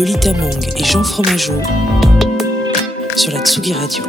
Lolita Mang et Jean Fromageau sur la Tsugi Radio.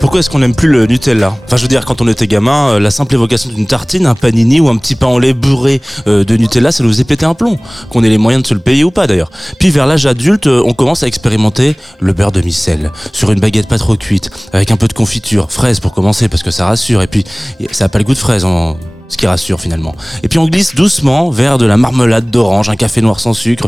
Pourquoi est-ce qu'on n'aime plus le Nutella? Enfin, je veux dire, quand on était gamin, euh, la simple évocation d'une tartine, un panini ou un petit pain au lait beurré euh, de Nutella, ça nous faisait péter un plomb. Qu'on ait les moyens de se le payer ou pas d'ailleurs. Puis vers l'âge adulte, euh, on commence à expérimenter le beurre demi-sel sur une baguette pas trop cuite, avec un peu de confiture, fraise pour commencer parce que ça rassure. Et puis, ça a pas le goût de fraise en ce qui rassure finalement. Et puis on glisse doucement vers de la marmelade d'orange, un café noir sans sucre,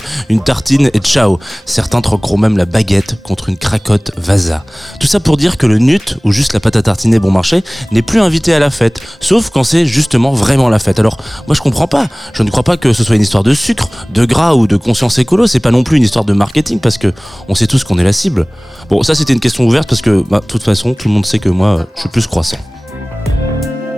une tartine et ciao. Certains troqueront même la baguette contre une cracotte Vasa. Tout ça pour dire que le nut, ou juste la pâte à tartiner bon marché, n'est plus invité à la fête, sauf quand c'est justement vraiment la fête. Alors moi je comprends pas, je ne crois pas que ce soit une histoire de sucre, de gras ou de conscience écolo, c'est pas non plus une histoire de marketing parce que on sait tous qu'on est la cible. Bon ça c'était une question ouverte parce que bah, de toute façon tout le monde sait que moi je suis plus croissant.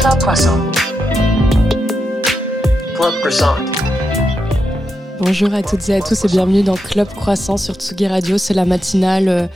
Club Croissant. Club Croissant. Bonjour à toutes et à tous et bienvenue dans Club Croissant sur Tsugi Radio. C'est la matinale. euh,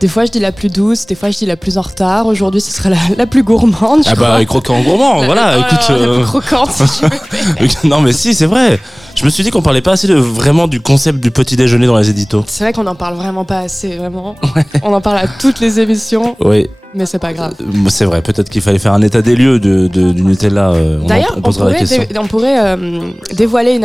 des fois je dis la plus douce, des fois je dis la plus en retard. Aujourd'hui ce sera la, la plus gourmande. je Ah bah croquant gourmand, voilà, La- écoute. la euh, plus croquante. si tu veux. non mais si, c'est vrai. Je me suis dit qu'on parlait pas assez de, vraiment du concept du petit déjeuner dans les éditos. C'est vrai qu'on en parle vraiment pas assez, vraiment. On en parle à toutes les émissions, Oui, mais c'est pas grave. euh, c'est vrai. Peut-être qu'il fallait faire un état des lieux de, de- du Nutella. euh, D'ailleurs, on on, posera la pourrait, question. dé- on pourrait euh, dévoiler une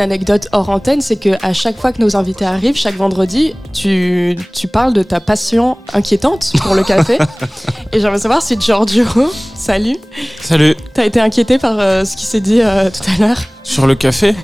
anecdote hors antenne, c'est que à chaque fois que nos invités arrivent, chaque vendredi, tu, tu parles de ta passion inquiétante pour le café. Et j'aimerais savoir si Giorgio, salut, Salut. t'as été inquiété par euh, ce qui s'est dit euh, tout à l'heure? Sur le café?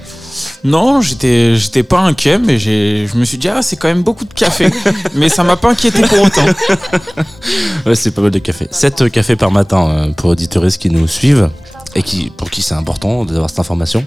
Non, j'étais j'étais pas inquiet, mais j'ai je me suis dit ah c'est quand même beaucoup de café, mais ça m'a pas inquiété pour autant. Ouais, c'est pas mal de café. 7 cafés par matin euh, pour auditeurs qui nous suivent et qui, pour qui c'est important d'avoir cette information.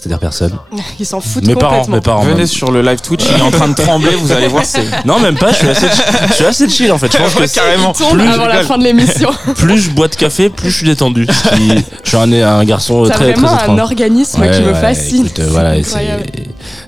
C'est-à-dire personne. Ils s'en foutent Mes parents, complètement. mes parents. Venez même. sur le live Twitch, il est en train de trembler, vous allez voir c'est Non, même pas. Je suis assez, je suis assez chill en fait. Je pense que carrément. Plus, avant la fin de l'émission. plus je bois de café, plus je suis détendu. Qui- je suis un, un garçon T'as très très vraiment un organisme Ouais, qui me fascine. écoute, euh, voilà, je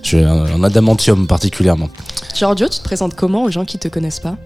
suis un, un adamantium particulièrement. Giorgio, tu te présentes comment aux gens qui te connaissent pas?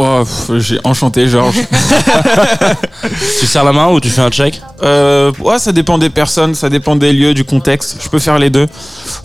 Oh, j'ai enchanté Georges. Tu serres la main ou tu fais un check Euh, ouais, ça dépend des personnes, ça dépend des lieux, du contexte. Je peux faire les deux.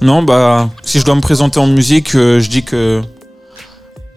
Non, bah si je dois me présenter en musique, euh, je dis que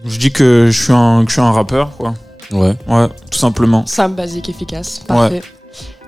je dis que je suis un que je suis un rappeur quoi. Ouais. Ouais, tout simplement. Simple, basique, efficace. Parfait.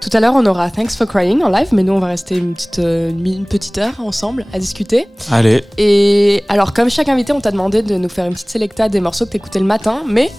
Tout à l'heure, on aura Thanks for Crying en live, mais nous, on va rester une petite, euh, une petite heure ensemble à discuter. Allez. Et alors, comme chaque invité, on t'a demandé de nous faire une petite sélecta des morceaux que t'écoutais le matin, mais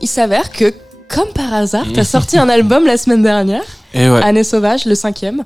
il s'avère que, comme par hasard, t'as sorti un album la semaine dernière, Et ouais, Année Sauvage, le cinquième.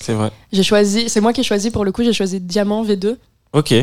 c'est vrai. J'ai choisi, c'est moi qui ai choisi pour le coup, j'ai choisi Diamant V2. Ok.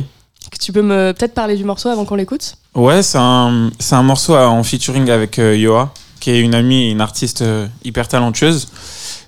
Tu peux me peut-être parler du morceau avant qu'on l'écoute? Ouais, c'est un, un morceau en featuring avec euh, Yoa, qui est une amie et une artiste euh, hyper talentueuse.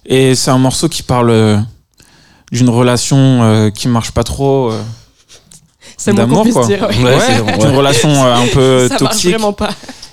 Et c'est un morceau qui parle euh, d'une relation euh, qui marche pas trop. euh, C'est D'amour, quoi. dire. ouais. Ouais, ouais, c'est- d'une ouais. relation euh, un peu Ça marche toxique. vraiment pas.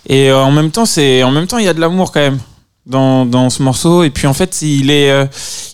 Et euh, en même temps, c'est en même temps, il y a de l'amour quand même dans, dans ce morceau. Et puis en fait, il est euh,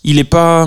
il est pas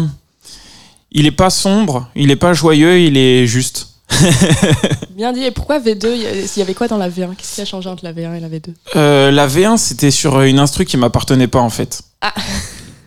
il est pas sombre, il est pas joyeux, il est juste. Bien dit. Et pourquoi V2 Il y a- il y avait quoi dans la V1 Qu'est-ce qui a changé entre la V1 et la V2 Euh, la V1, c'était sur une instru qui m'appartenait pas en fait. Ah.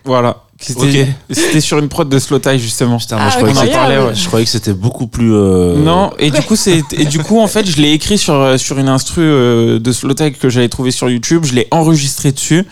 Voilà. C'était c'était sur une prod de Slow Tie justement. Putain, moi Ah, je croyais, que incroyable. c'était- je croyais que c'était beaucoup plus. euh, Non, et du coup c'est et du coup en fait, je l'ai écrit sur euh, sur une instru euh, de Slow Tie que j'avais trouvé sur YouTube, je l'ai enregistré dessus.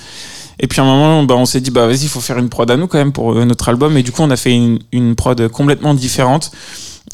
Et puis à un moment, bah, on s'est dit, bah vas-y, il faut faire une prod à nous quand même pour euh, notre album. Et du coup, on a fait une, une prod complètement différente.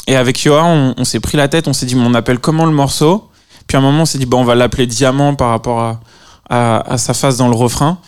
Et avec Yoa, on, on s'est pris la tête, on s'est dit, mais on appelle comment le morceau? Puis à un moment, on s'est dit, bah on va l'appeler Diamant par rapport à, à, à sa face dans le refrain.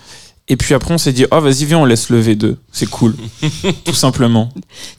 Et puis après, on s'est dit, oh vas-y, viens, on laisse le V2. C'est cool. Tout simplement.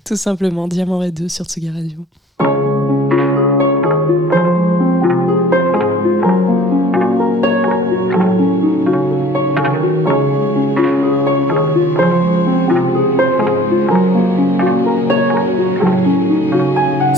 Tout simplement, Diamant V2 sur Tsugi Radio.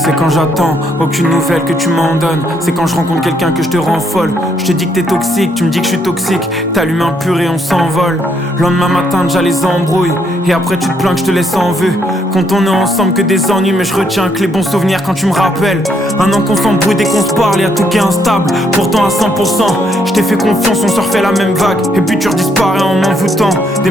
C'est quand j'attends aucune nouvelle que tu m'en donnes. C'est quand je rencontre quelqu'un que je te rends folle. Je te dis que t'es toxique, tu me dis que je suis toxique. T'allumes un pur et on s'envole. Lendemain matin, déjà les embrouilles. Et après, tu te plains que je te laisse en vue. Quand on est ensemble, que des ennuis, mais je retiens que les bons souvenirs quand tu me rappelles. Un an qu'on s'embrouille dès qu'on se parle, y'a tout qui est instable. Pourtant, à 100%, je t'ai fait confiance, on se refait la même vague. Et puis tu redisparais en m'envoûtant. Des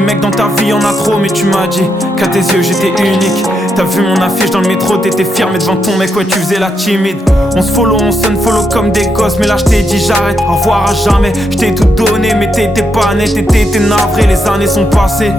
mecs dans ta vie, en a trop, mais tu m'as dit qu'à tes yeux, j'étais unique. T'as vu mon affiche dans le métro, t'étais fier, mais devant ton mec, ouais, tu faisais la timide. On se follow, on se follow comme des gosses, mais là, je t'ai dit j'arrête, au revoir à jamais. Je t'ai tout donné, mais t'étais pas net, t'étais navré, les années sont passées.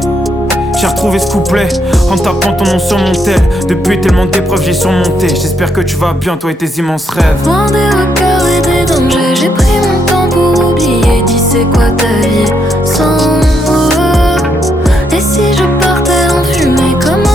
J'ai retrouvé ce couplet en tapant ton nom sur mon tel. Depuis tellement d'épreuves, j'ai surmonté. J'espère que tu vas bien, toi et tes immenses rêves. Loin des records et des dangers, j'ai pris mon temps pour oublier. Dis c'est quoi ta vie sans moi? Et si je partais en fumée comme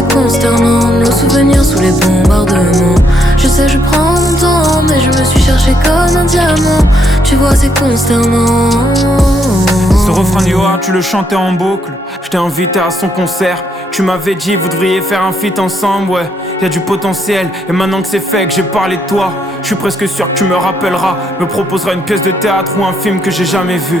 sous les bombardements. Je sais, je prends mon temps, mais je me suis cherché comme un diamant. Tu vois, c'est consternant. Ce refrain du tu le chantais en boucle. Je t'ai invité à son concert. Tu m'avais dit, vous devriez faire un feat ensemble, ouais. Y du potentiel, et maintenant que c'est fait, que j'ai parlé de toi, je suis presque sûr que tu me rappelleras. Me proposeras une pièce de théâtre ou un film que j'ai jamais vu.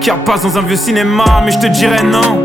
Qui repasse dans un vieux cinéma, mais je te dirais non.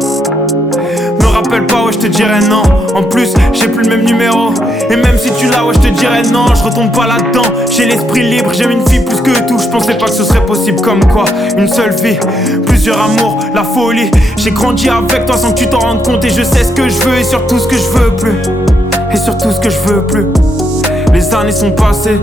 Rappelle pas, ouais, je te dirais non. En plus, j'ai plus le même numéro. Et même si tu l'as, ouais, je te dirais non. Je retombe pas là-dedans. J'ai l'esprit libre, j'aime une fille plus que tout. Je pensais pas que ce serait possible comme quoi. Une seule vie, plusieurs amours, la folie. J'ai grandi avec toi sans que tu t'en rendes compte. Et je sais ce que je veux et surtout ce que je veux plus. Et surtout ce que je veux plus. Les années sont passées.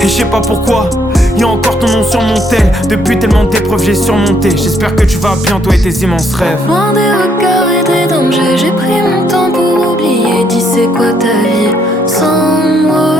Et je sais pas pourquoi. Y'a encore ton nom sur mon tel. Depuis tellement d'épreuves, j'ai surmonté. J'espère que tu vas bien, toi et tes immenses rêves. Loin des regards et des dangers, j'ai pris mon temps pour oublier. Dis c'est quoi ta vie sans moi?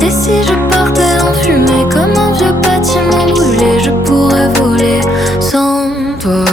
Et si je partais en fumée comme un vieux bâtiment brûlé, je pourrais voler sans toi.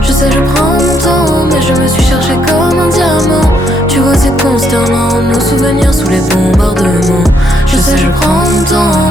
Je sais, je prends mon temps, mais je me suis cherché comme un diamant. Tu vois, c'est consternant, nos souvenirs sous les bombardements. Je sais, je prends mon temps,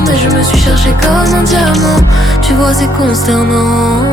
suis cherché comme un diamant. Tu vois, c'est consternant.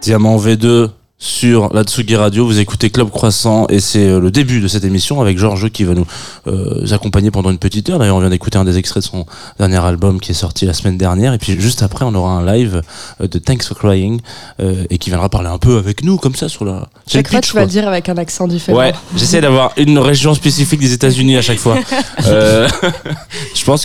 Diamant V2 sur la Tsugi Radio. Vous écoutez Club Croissant et c'est euh, le début de cette émission avec Georges qui va nous euh, accompagner pendant une petite heure. D'ailleurs, on vient d'écouter un des extraits de son dernier album qui est sorti la semaine dernière. Et puis juste après, on aura un live euh, de Thanks for Crying euh, et qui viendra parler un peu avec nous comme ça sur la. Chaque fois, tu vas le dire avec un accent différent. Ouais, j'essaie d'avoir une région spécifique des États-Unis à chaque fois. Euh, je pense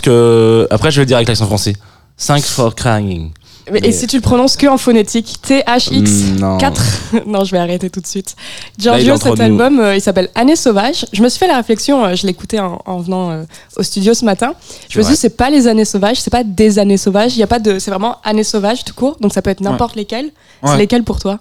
que après, je vais le dire avec l'accent français. Thanks for crying. Mais- Mais- Et si tu le prononces que en phonétique, T-H-X. Mm, non. 4 Non, je vais arrêter tout de suite. Giorgio, cet album, euh, il s'appelle Année sauvage. Je me suis fait la réflexion, euh, je l'écoutais en, en venant euh, au studio ce matin. Je me suis Ouais. dit, c'est pas les années sauvages, c'est pas des années sauvages. Il y a pas de, c'est vraiment années sauvages tout court. Donc ça peut être n'importe lesquelles. C'est Ouais. lesquelles pour toi?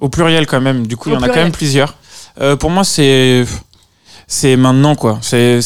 Au pluriel quand même. Du coup, il y en a quand même plusieurs. Pour moi, c'est c'est maintenant quoi. C'est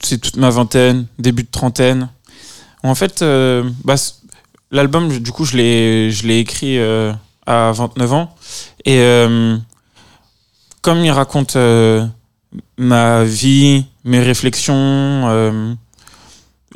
toute ma vingtaine, début de trentaine. En fait, bah, l'album, du coup, je l'ai écrit euh, à 29 ans et euh, comme il raconte euh, ma vie, mes réflexions.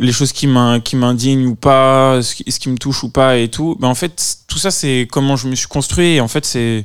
les choses qui m'in- qui m'indignent ou pas, ce qui, me touche ou pas et tout. Ben en fait, tout ça, c'est comment je me suis construit. Et en fait, c'est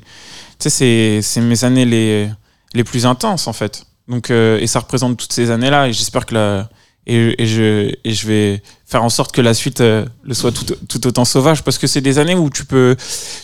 mes années les, les plus intenses, en fait. Donc, et ça représente toutes ces années-là. Et j'espère que la. Et, et, je, et je vais faire en sorte que la suite euh, le soit tout, tout autant sauvage. Parce que c'est des années où tu peux,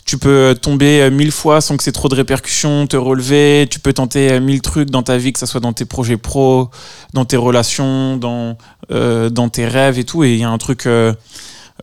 tu peux tomber euh, mille fois sans que c'est trop de répercussions, te relever. Tu peux tenter euh, mille trucs dans ta vie, que ce soit dans tes projets pro, dans tes relations, dans, euh, dans tes rêves et tout. Et il y a un truc euh,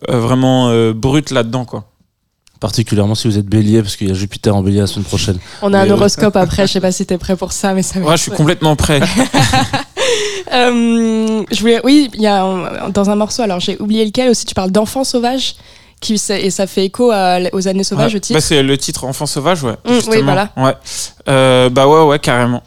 euh, vraiment euh, brut là-dedans, quoi. Particulièrement si vous êtes bélier, parce qu'il y a Jupiter en bélier la semaine prochaine. On a un euh, horoscope après, je sais pas si t'es prêt pour ça, mais ça va Ouais, je suis complètement prêt. Euh, je voulais, oui, il y a un- dans un morceau, alors j'ai oublié lequel aussi, tu parles d'enfants sauvages, qui, et ça fait écho à- aux années sauvages, Ouais. titre. Bah, c'est le titre Enfant sauvage, ouais. Mm, oui, voilà. Ouais. Euh, bah ouais, ouais, carrément.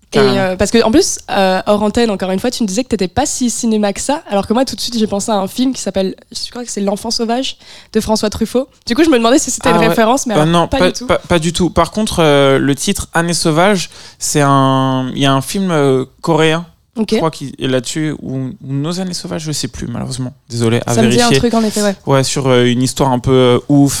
Et euh, parce que en plus, euh, hors antenne, encore une fois, tu me disais que t'étais pas si cinéma que ça, alors que moi tout de suite j'ai pensé à un film qui s'appelle, je crois que c'est L'enfant sauvage de François Truffaut. Du coup, je me demandais si c'était Ah une ouais. référence, mais Bah alors, non, pas, pas, du tout. pas- pas du tout. Par contre, euh, le titre Année sauvage, c'est un, il y a un film coréen, Je crois qu'il est là-dessus, ou, Nos années sauvages, je sais plus malheureusement. Désolé, à Ça me dit vérifier. un truc en effet, ouais. Ouais, sur euh, une histoire un peu euh, ouf,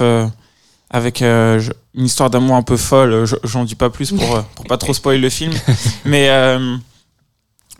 euh, avec une histoire d'amour un peu folle. je- J'en dis pas plus pour, pour pas trop spoiler le film. mais,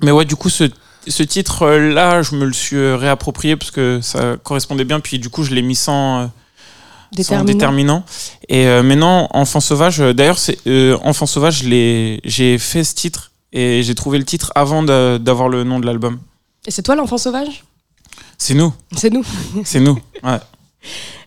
mais ouais, du coup, ce, ce titre-là, je me le suis réapproprié parce que ça correspondait bien. Puis du coup, je l'ai mis sans, sans Déterminant. Et maintenant, Enfant Sauvage, d'ailleurs, c'est Enfant Sauvage, j'ai fait ce titre et j'ai trouvé le titre avant d'avoir le nom de l'album. Et c'est toi l'enfant sauvage? C'est nous, C'est nous. c'est nous. Ouais.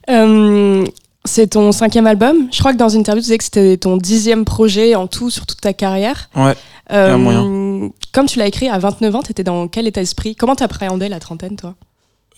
Euh, c'est ton cinquième album. Je crois que dans une interview, tu disais que c'était ton dixième projet en tout sur toute ta carrière. Ouais, Euh, a moyen. Comme tu l'as écrit à 29 ans, t'étais dans quel état d'esprit? Comment t'appréhendais la trentaine, toi?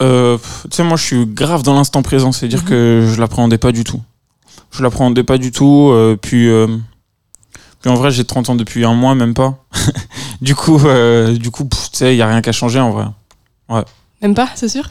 Euh, tu sais, moi, je suis grave dans l'instant présent. C'est-à-dire Mhm. que je l'appréhendais pas du tout. Je l'appréhendais pas du tout. euh, puis, puis en vrai, j'ai 30 ans depuis un mois, même pas. du coup, euh, du coup, tu sais, il y a rien qu'à changer en vrai. Même pas, c'est sûr?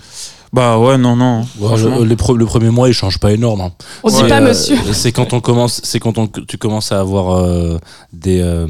Bah ouais, non, non. Ouais, franchement. le, les pre- le premier mois, il change pas énorme. hein. On Ouais, dit pas Euh, monsieur. C'est quand on commence, c'est quand on, tu commences à avoir euh, des, euh,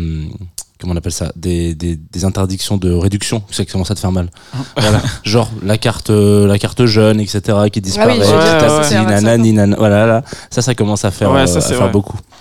comment on appelle ça, des, des, des interdictions de réduction. C'est que ça commence à te faire mal. voilà. Genre la carte, euh, la carte jeune, etc. qui disparaît. oui, je petit veux dire, à ça, petit, c'est à 25 nanani, nan- Voilà, là, ça, ça commence à faire, Ouais, euh, ça, à c'est faire vrai. beaucoup.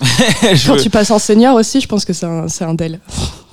Quand veux- tu passes en senior aussi, je pense que c'est un, c'est un del.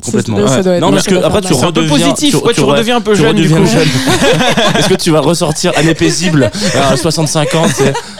Complètement. Ça, ça Ouais. doit être- Non, parce que après, tu. C'est un peu redeviens- positif. tu- ouais, tu tu re- redeviens un peu jeune, du redeviens coup. jeune. Est-ce que tu vas ressortir année paisible à 65 ans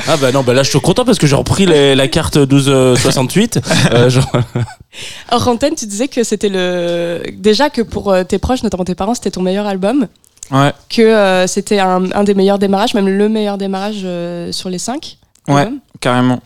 Ah bah non, bah là je suis content parce que j'ai repris les- la carte 1268. Euh, genre, Hors antenne, tu disais que c'était le. Déjà que pour euh, tes proches, notamment tes parents, c'était ton meilleur album. Ouais. Que euh, c'était un, un des meilleurs démarrages, même le meilleur démarrage euh, sur les cinq. Ouais. albums. Carrément.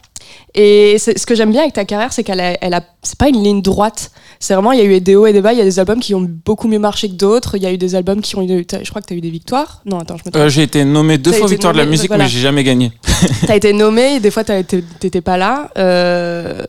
Et ce que j'aime bien avec ta carrière, c'est qu'elle a, elle a, c'est pas une ligne droite. C'est vraiment, il y a eu des hauts et des bas. Il y a des albums qui ont beaucoup mieux marché que d'autres. Il y a eu des albums qui ont eu. Je crois que tu as eu des victoires. Non, attends, je me trompe. Euh, j'ai été nommé deux fois victoire de la nommé, musique, voilà. mais j'ai jamais gagné. T'as été nommé et des fois t'étais pas là. Euh,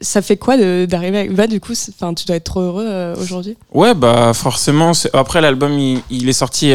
ça fait quoi d'arriver avec. Bah, du coup, enfin, tu dois être trop heureux euh, aujourd'hui? Ouais, bah forcément. Après, l'album, il, il est sorti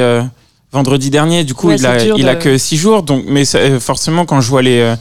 vendredi dernier. Du coup, Ouais, il, a, il a que six jours. Donc, mais ça- forcément, quand je vois les,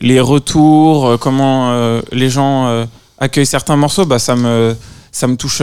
les retours, euh, comment euh, les gens euh, accueillent certains morceaux, bah, ça, me, ça me touche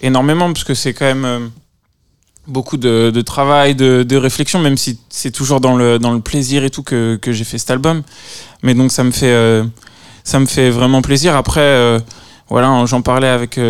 énormément parce que c'est quand même beaucoup de, travail, de, réflexion, même si c'est toujours dans le, dans le plaisir et tout que, que j'ai fait cet album. Mais donc, ça me fait, ça me fait vraiment plaisir. Après, voilà, j'en parlais avec.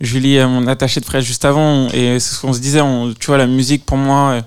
Julie, mon attachée de presse juste avant, et c'est ce qu'on se disait, on- tu vois, la musique pour moi,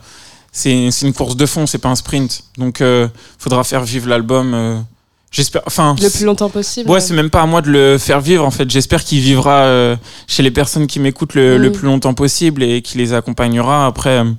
c'est une course de fond, c'est pas un sprint. Donc, euh, faudra faire vivre l'album. J'espère. Enfin, Le plus longtemps possible. ouais, c'est même pas à moi de le faire vivre en fait. J'espère qu'il vivra euh, chez les personnes qui m'écoutent le, le plus longtemps possible et qui les accompagnera. Après, euh,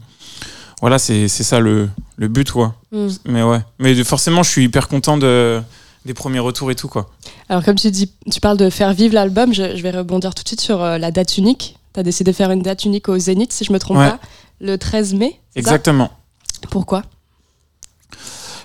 voilà, c'est ça le, le but, quoi. Mm. Mais ouais. Mais forcément, je suis hyper content de, des premiers retours et tout, quoi. Alors, comme tu dis, tu parles de faire vivre l'album, je, je vais rebondir tout de suite sur euh, la date unique. Tu as décidé de faire une date unique au Zénith, si je me trompe Ouais. pas, le 13 mai. Exactement. Pourquoi?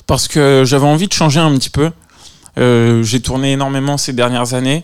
Parce que j'avais envie de changer un petit peu. Euh, j'ai tourné énormément ces dernières années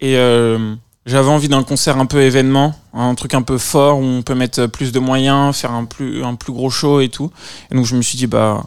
et euh, j'avais envie d'un concert un peu événement, un truc un peu fort où on peut mettre plus de moyens, faire un plus, un plus gros show et tout. Et donc je me suis dit, bah,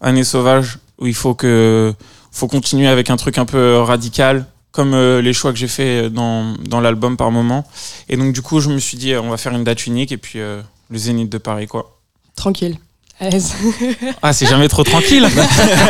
année sauvage, où il faut que faut continuer avec un truc un peu radical, comme euh, les choix que j'ai fait dans, dans l'album par moment. Et donc du coup, je me suis dit, on va faire une date unique et puis le Zénith de Paris, quoi. Tranquille. À l'aise. Ah, c'est jamais trop tranquille.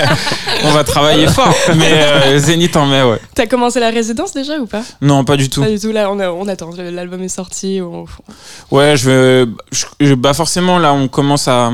On va travailler fort. Mais euh, Zénith en mai, ouais. T'as commencé la résidence déjà ou pas? Non, pas du tout. Pas du tout, là on, a- on attend, l'album est sorti. on- Ouais, je je- bah forcément, là, on commence à,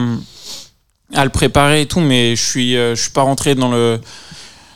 à le préparer et tout, mais je suis, euh, je suis pas rentré dans le,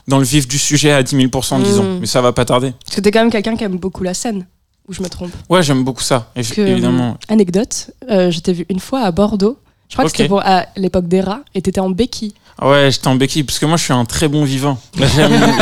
dans le vif du sujet à 10 000% disons. Mm. Mais ça va pas tarder. Parce que t'es quand même quelqu'un qui aime beaucoup la scène, ou je me trompe? Ouais, j'aime beaucoup ça, que, évidemment. Anecdote, euh, je t'ai vu une fois à Bordeaux. Je crois Ok. que c'était pour à l'époque des rats et t'étais en béquille. Ah Ouais, j'étais en béquille, parce que moi, je suis un très bon vivant.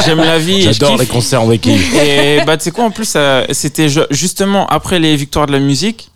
J'aime la vie. J'adore les concerts en béquille. Et bah, tu sais quoi, en plus, ça- c'était ju- justement après les victoires de la musique.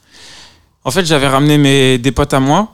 En fait, j'avais ramené mes, des potes à moi.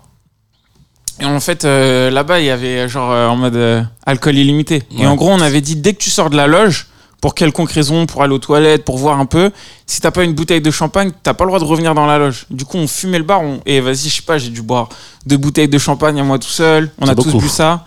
Et en fait, euh, là-bas, il y avait genre euh, en mode euh, alcool illimité. Et en gros, on avait dit dès que tu sors de la loge, pour quelconque raison, pour aller aux toilettes, pour voir un peu. Si t'as pas une bouteille de champagne, t'as pas le droit de revenir dans la loge. Du coup, on fumait le bar, on... et vas-y, je sais pas, j'ai dû boire deux bouteilles de champagne à moi tout seul. On a tous bu ça.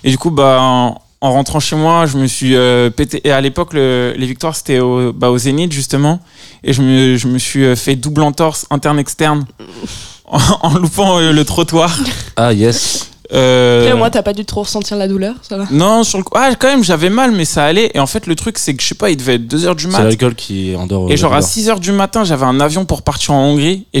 Et du coup, bah, en, en rentrant chez moi, je me suis euh, pété. Et à l'époque, le- les victoires, c'était au, bah, au Zénith, justement. Et je me, je me suis euh, fait double entorse interne-externe en, en loupant euh, le trottoir. Ah, yes. Euh, Après, moins, t'as pas dû trop ressentir la douleur, ça va. non, sur le coup. Ah, quand même, j'avais mal, mais ça allait. Et en fait, le truc, c'est que je sais pas, il devait être 2h du C'est mat. l'alcool qui endort. Et le genre à douleur. 6h du matin, j'avais un avion pour partir en Hongrie. Et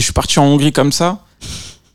je suis parti en Hongrie comme ça.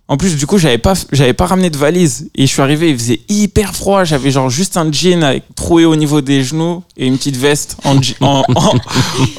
En plus, du coup, j'avais pas, j'avais pas ramené de valise. Et je suis arrivé, il faisait hyper froid. J'avais genre juste un jean avec troué au niveau des genoux et une petite veste en, en, en-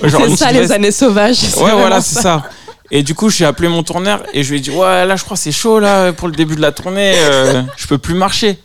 genre C'est ça, les veste. années sauvages. c'est Ouais, voilà, c'est ça. Et du coup, j'ai appelé mon tourneur et je lui ai dit Ouais, là, je crois c'est chaud là pour le début de la tournée. euh, je peux plus marcher.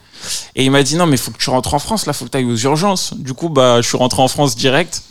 Et il m'a dit Non, mais faut que tu rentres en France. Là, faut que tu ailles aux urgences. Du coup, bah, je suis rentré en France direct.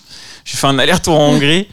J'ai fait un aller-retour en Hongrie.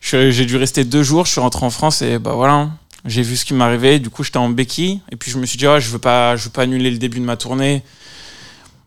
J'ai dû rester deux jours. Je suis rentré en France et bah voilà. J'ai vu ce qui m'arrivait. Du coup, j'étais en béquille. Et puis, je me suis dit Ouais, je veux pas, je veux pas annuler le début de ma tournée.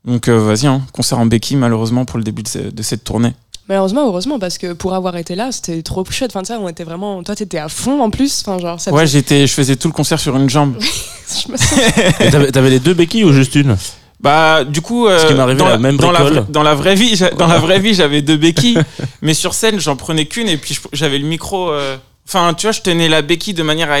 Donc, euh, vas-y, hein, concert en béquille, malheureusement, pour le début de cette tournée. Malheureusement, heureusement, parce que pour avoir été là, c'était trop chouette. Enfin, ça, on était vraiment. Toi, t'étais à fond en plus. Enfin, genre, ça Ouais, j'étais, je faisais tout le concert sur une jambe. je me sens- Et T'avais t'avais les deux béquilles ou juste une? Bah, du coup, euh, Ce qui m'est arrivé dans, la même dans, la, bricole. vraie- dans la vraie vie, j'a- dans la vraie vie, j'avais deux béquilles, mais sur scène, j'en prenais qu'une et puis je- j'avais le micro. euh, Enfin, tu vois, je tenais la béquille de manière à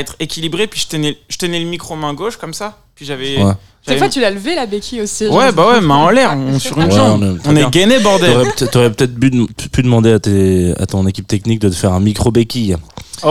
être équilibré, puis je tenais, je tenais le micro main gauche comme ça, puis j'avais. Ouais. J'avais- fois, tu l'as levé la béquille aussi. Ouais, bah ouais, main en l'air, on- sur une Ouais, jambe. on est On est gainé, bordel. T'aurais peut- T'aurais peut-être pu, pu demander à, tes, à ton équipe technique de te faire un micro béquille. Oh,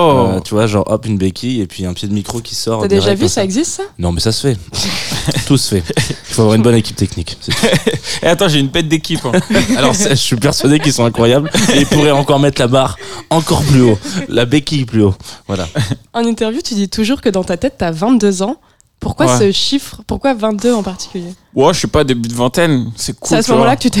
Euh, tu vois, genre hop, une béquille et puis un pied de micro qui sort. T'as déjà vu, comme ça existe ça? Non, mais ça se fait. Tout se fait. Il faut avoir une bonne équipe technique. et attends, j'ai une pète d'équipe. hein. Alors, je suis persuadé qu'ils sont incroyables et ils pourraient encore mettre la barre encore plus haut, la béquille plus haut. Voilà. En interview, tu dis toujours que dans ta tête, t'as 22 ans. Pourquoi Ouais. ce chiffre? Pourquoi 22 en particulier? Ouais, je sais pas, début de vingtaine, c'est cool. C'est à ce moment-là que tu t'es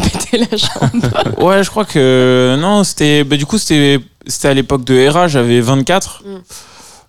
pété la jambe. Ouais, je crois que. Non, c'était. Bah, du coup, c'était c'était à l'époque de Hera, j'avais 24. Mm.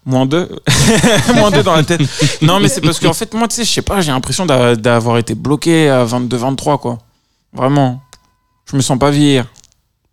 Moins 2. Moins 2 dans la tête. Non, mais c'est parce qu'en fait, moi, tu sais, je sais pas, j'ai l'impression d'a- d'avoir été bloqué à 22, 23, quoi. Vraiment. Je me sens pas vieillir.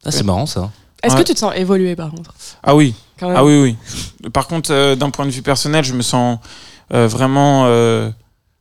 Ah, c'est marrant ça. Est-ce Ouais. que tu te sens évoluer par contre? Ah oui, quand même ah oui, oui. Par contre, euh, d'un point de vue personnel, je me sens euh, vraiment euh,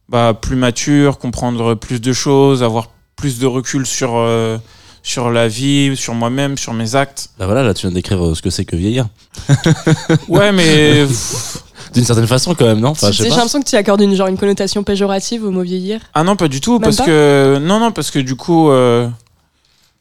bah, plus mature, comprendre plus de choses, avoir plus de recul sur, euh, sur la vie, sur moi-même, sur mes actes. Bah voilà, là tu viens de décrire euh, ce que c'est que vieillir. Ouais, mais D'une certaine façon quand même, non? Enfin, J'ai l'impression que tu accordes une, genre, une connotation péjorative au mot vieillir. Ah non, pas du tout, Même parce pas? que non, non, parce que du coup, euh,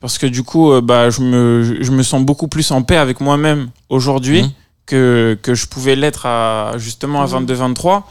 parce que du coup, euh, bah, je me, je me sens beaucoup plus en paix avec moi-même aujourd'hui Mhm. que que je pouvais l'être à justement à Mhm. 22-23.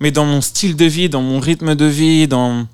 Mais dans mon style de vie, dans mon rythme de vie, dans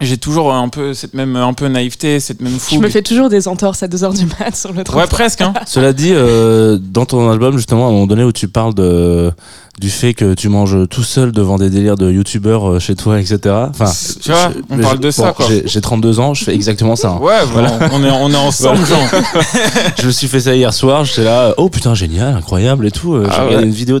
j'ai toujours un peu cette même un peu naïveté, cette même Je fougue. me fais toujours des entorses à 2h du mat sur le train. Ouais, presque. Hein. Cela dit, euh, dans ton album, justement, à un moment donné où tu parles de, du fait que tu manges tout seul devant des délires de youtubeurs euh, chez toi, etc. Enfin, Tu vois, je- on parle de ça, quoi. j'ai- J'ai 32 ans, je fais exactement ça. hein. Ouais, voilà. on est on est ensemble. Je me suis fait ça hier soir, j'étais là, oh putain, génial, incroyable et tout. Euh, J'ai Ah regardé ouais. une vidéo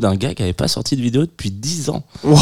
d'un gars qui avait pas sorti de vidéo depuis 10 ans, Waouh.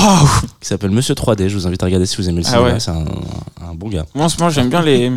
qui s'appelle Monsieur 3D. Je vous invite à regarder si vous aimez le Ah cinéma, ouais. c'est un, un bon gars. Moi, en ce moment, j'aime bien les,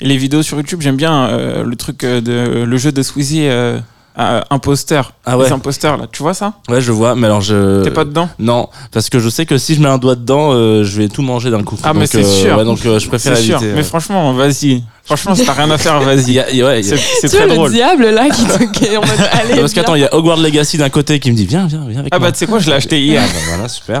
les vidéos sur YouTube. J'aime bien euh, le truc euh, de le jeu de Squeezie, euh, euh, imposteur. Ah ouais. Les imposteurs, là. Tu vois ça? Ouais, je vois, mais alors je. T'es pas dedans? Non, parce que je sais que si je mets un doigt dedans, euh, je vais tout manger d'un coup. Ah, mais c'est euh, sûr. ouais, donc euh, je préfère C'est sûr. éviter. Mais franchement, vas-y. Franchement, si t'as rien à faire, vas-y. ouais, il y a- C'est vois très le drôle. diable là qui te en mode allez. Parce qu'attends, il y a Hogwarts Legacy d'un côté qui me dit viens, viens, viens avec Ah moi. bah, tu sais quoi, je l'ai acheté hier. Ah bah voilà, super.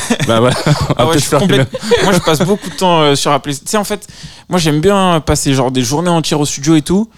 bah voilà. Ah ouais, je complète- Moi, je passe beaucoup de temps euh, sur Apple. Tu sais, en fait, moi, j'aime bien passer genre des journées entières au studio et tout.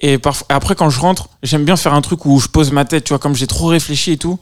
Et parfois, après, quand je rentre, j'aime bien faire un truc où je pose ma tête, tu vois, comme j'ai trop réfléchi et tout.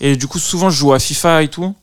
Et du coup, souvent, je joue à FIFA et tout.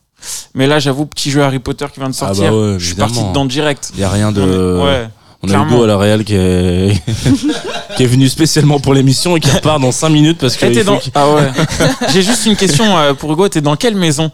Mais là, j'avoue, petit jeu Harry Potter qui vient de Ah bah sortir. ouais, je suis parti dedans direct. Il y a rien de. On est- ouais. On a. Hugo à la Real qui est qui est venu spécialement pour l'émission et qui repart dans 5 minutes parce que dans- Ah ouais. J'ai juste une question euh, pour Hugo. T'es dans quelle maison?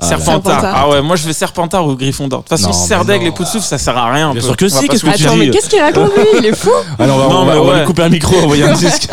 Ah, Serpentard. Serpentard. Ah ouais, moi je vais Serpentard ou Gryffondor. De toute façon, Serdaigle et Poudsouf, ça sert à rien. Bien sûr que si, qu'est-ce que tu Attends, dis mais qu'est-ce qu'il raconte lui Il est fou Alors on va, Non, on va- mais on va ouais. lui couper un micro, envoyer un disque.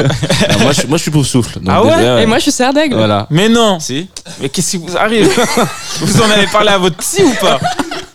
Alors, moi, je, moi je suis pour souffle. donc Ah ouais déjà, Et moi je suis serre d'aigle. Voilà. Mais non Si. Mais qu'est-ce qui vous arrive Vous en avez parlé à votre psy ou pas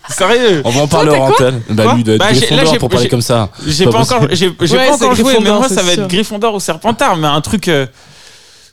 Sérieux On va en parler en antenne. Bah, Quoi lui, il doit être Bah, j'ai- là, Gryffondor j'ai- pour parler j'ai- comme ça. J'ai Pas encore, j'ai j'ai Ouais, pas c'est encore joué, mais Gryffondor, moi c'est ça va sûr. être Gryffondor ou Serpentard, mais un truc. euh,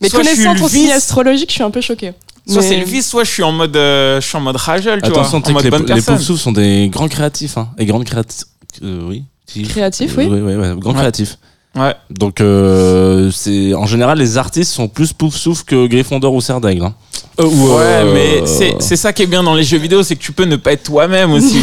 Mais soit je suis connaissant ton signe astrologique, je suis un peu choquée. Soit Mais- c'est le vice, soit je suis en mode, euh, je suis en mode ragel, tu Attention, vois, en mode que bonne les, les personne. Poufsouffles sont des grands créatifs. Hein, et grandes créatifs. oui. Si. Créatifs, oui. Oui, oui, oui, grands Ouais. créatifs. Ouais. Donc, euh, c'est en général, les artistes sont plus Poufsouffles que Gryffondor ou Serdaigle. Hein. Euh, ou, Ouais, euh, mais c'est c'est ça qui est bien dans les jeux vidéo, c'est que tu peux ne pas être toi-même aussi.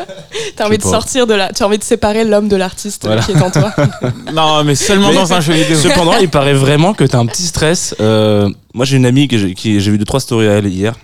T'as envie de pas. sortir de la. Tu as envie de séparer l'homme de l'artiste Voilà. qui est en toi. non, mais seulement Mais- dans un jeu vidéo. Cependant, il paraît vraiment que t'as un petit stress. Euh, moi, j'ai une amie que j'ai, qui, j'ai vu deux trois stories à elle hier.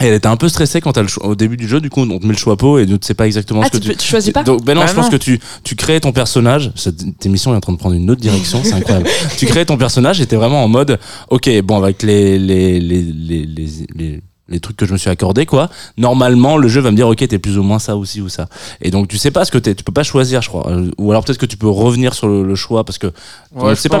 Et elle était un peu stressée quand t'as le choix- au début du jeu, du coup, on te met le choix pot et tu ne sais pas exactement Ah, ce que tu, tu. peux- tu choisis pas Donc, ben non, Bah je pense que tu, tu crées ton personnage. Cette émission est en train de prendre une autre direction, c'est incroyable. tu crées ton personnage et t'es vraiment en mode, ok, bon, avec les, les, les, les, les, les, trucs que je me suis accordé, quoi. Normalement, le jeu va me dire, ok, t'es plus ou moins ça aussi ou ça. Et donc, tu sais pas ce que t'es. Tu peux pas choisir, je crois. Euh, Ou alors peut-être que tu peux revenir sur le, le choix parce que, Ouais, je sais pas,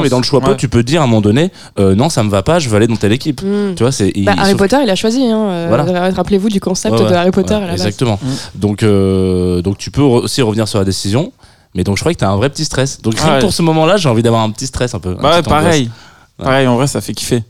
mais dans le choix pot, Ouais. tu peux dire à un moment donné, euh, non, ça me va pas, je veux aller dans telle équipe. Hmm. Tu vois, c'est. Bah, Harry sauf- Potter, il a choisi. Hein, euh, Voilà. Rappelez-vous du concept Ouais, ouais, de Harry Potter ouais, à la base. Exactement. Mm. Donc, euh, donc tu peux aussi revenir sur la décision. Mais donc je crois que t'as un vrai petit stress. Donc Ouais. pour ce moment-là, j'ai envie d'avoir un petit stress un peu. un Bah ouais, petit angoisse. pareil. Pareil, en vrai, ça fait kiffer.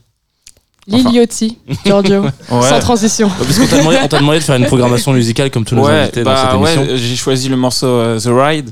Enfin. Liliotti, Giorgio, Ouais. sans transition. Parce qu'on t'a demandé, on t'a demandé de faire une programmation musicale comme tous nos Ouais, invités dans bah cette émission. ouais, j'ai choisi le morceau euh, The Ride.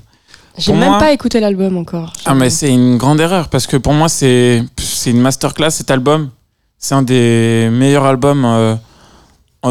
J'ai même moi- pas écouté l'album encore. Ah mais c'est une grande erreur parce que pour moi c'est c'est une masterclass cet album. C'est un des meilleurs albums euh,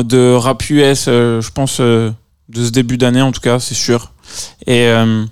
de rap US, euh, je pense euh, de ce début d'année en tout cas, c'est sûr. Et euh,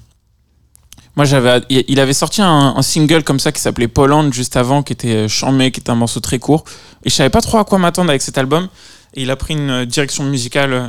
moi j'avais il avait sorti un, single comme ça qui s'appelait Poland juste avant qui était euh, Charmé qui était un morceau très court. Et je savais pas trop à quoi m'attendre avec cet album. Et il a pris une euh, direction musicale euh,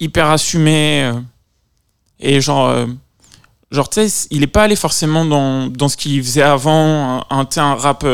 hyper assumée et genre genre tu sais il est pas allé forcément dans, dans ce qu'il faisait avant un, un, un rap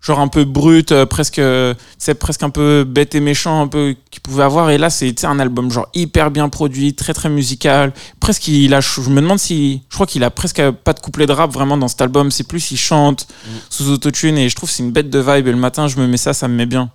genre un peu brut euh, presque euh, tu sais presque un peu bête et méchant un peu qu'il pouvait avoir. Et là c'est tu sais, un album genre hyper bien produit très très musical. Presque il a je me demande si je crois qu'il a presque pas de couplet de rap vraiment dans cet album. C'est plus il chante sous autotune et je trouve c'est une bête de vibe. Et le matin je me mets ça ça me met bien.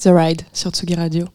The Ride sur Tsugi Radio.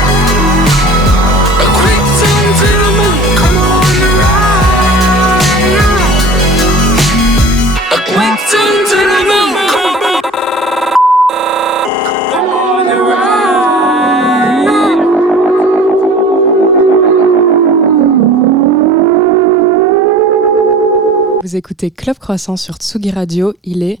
sur Tsugi Radio. Il est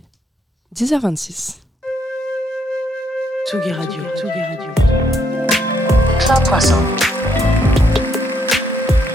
10h26. Tsugi Radio. Tsugi Radio. Club Croissant.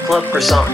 Club Croissant.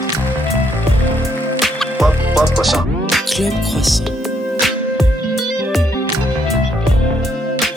Club, Club Croissant. Club Croissant.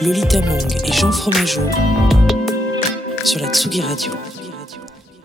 Lolita Mang et Jean Fromageau sur la Tsugi Radio.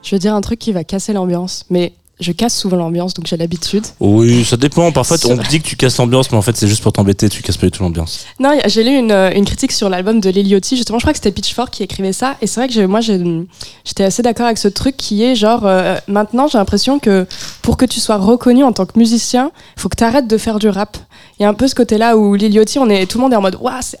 Je veux dire un truc qui va casser l'ambiance, mais je casse souvent l'ambiance, donc j'ai l'habitude. Oui, ça dépend. Parfois, on dit que tu casses l'ambiance, mais en fait, c'est juste pour t'embêter. Tu casses pas du tout l'ambiance. Non, j'ai lu une, euh, une critique sur l'album de Liliotti, justement, je crois que c'était Pitchfork qui écrivait ça, et c'est vrai que moi j'étais assez d'accord avec ce truc qui est genre, euh, maintenant j'ai l'impression que pour que tu sois reconnu en tant que musicien, il faut que tu arrêtes de faire du rap. Il y a un peu ce côté-là où Liliotti, on est, tout le monde est en mode, waouh, c'est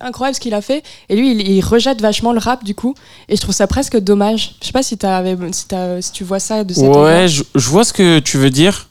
incroyable ce qu'il a fait, et lui il, il rejette vachement le rap du coup, et je trouve ça presque dommage. Je sais pas si, t'avais- si, tu vois ça de cette Ouais, je, je vois ce que tu veux dire.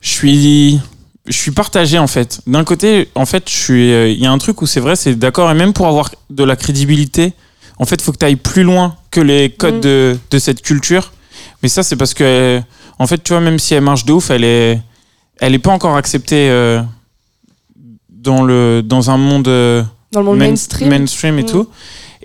Je suis, je suis partagé en fait. D'un côté, en fait, je suis, euh, il y a un truc où c'est vrai, c'est d'accord, et même pour avoir de la crédibilité, en fait, faut que tu ailles plus loin que les codes Mm. de, de cette culture. Mais ça, c'est parce que, euh, en fait, tu vois, même si elle marche de ouf, elle est, elle est pas encore acceptée euh, dans le, dans un monde. dans le monde main- mainstream. mainstream et Mm. tout.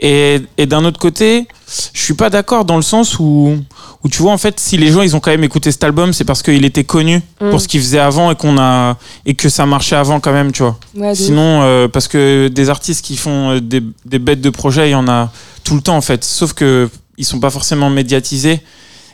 Et, et d'un autre côté, je suis pas d'accord dans le sens où, où tu vois en fait si les gens ils ont quand même écouté cet album, c'est parce qu'il était connu Mm. pour ce qu'il faisait avant et qu'on a et que ça marchait avant quand même, tu vois. Ouais, Sinon, euh, parce que des artistes qui font euh, des, des bêtes de projet, il y en a tout le temps en fait. Sauf que ils sont pas forcément médiatisés.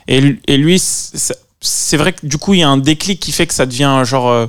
Et, lui- et lui, c'est c'est vrai que du coup, il y a un déclic qui fait que ça devient genre euh,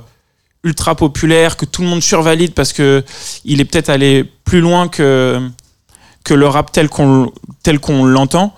ultra populaire, que tout le monde survalide parce que il est peut-être allé plus loin que que le rap tel qu'on tel qu'on l'entend.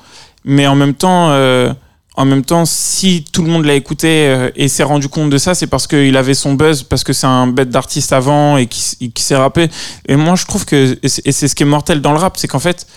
Mais en même temps. euh, en même temps, si tout le monde l'a écouté euh, et s'est rendu compte de ça, c'est parce qu'il avait son buzz, parce que c'est un bête d'artiste avant et qui, qui s'est rappé. Et moi, je trouve que, et c'est ce qui est mortel dans le rap, c'est qu'en fait,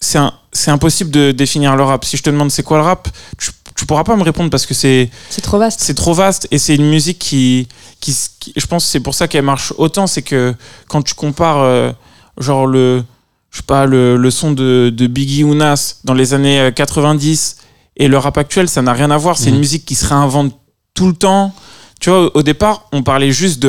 c'est c'est impossible de définir le rap. Si je te demande c'est quoi le rap, tu, tu pourras pas me répondre parce que c'est C'est trop vaste. c'est trop vaste et c'est une musique qui, qui, je pense c'est pour ça qu'elle marche autant c'est que quand tu compares euh, genre le je sais pas le, le son de, de Biggie ou Nas dans les années euh, 90 et le rap actuel ça n'a rien à voir. C'est Mhm. une musique qui se réinvente tout le temps. Tu vois au- au départ on parlait juste de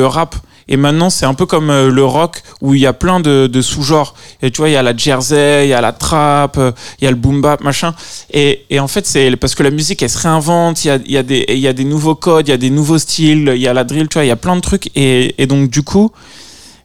rap et maintenant c'est un peu comme euh, le rock où il y a plein de, de sous-genres. Et tu vois il y a la jersey il y a la trap euh, il y a le boom bap machin. Et, et en fait, c'est parce que la musique, elle se réinvente, il y a, il y, a des- il y a des nouveaux codes, il y a des nouveaux styles, il y a la drill, tu vois, il y a plein de trucs. Et, et donc, du coup,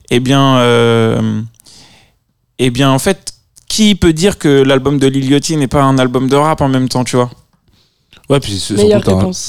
eh bien, euh, eh bien, en fait, qui peut dire que l'album de Lil Yachty n'est pas un album de rap en même temps, tu vois? Ouais, puis surtout,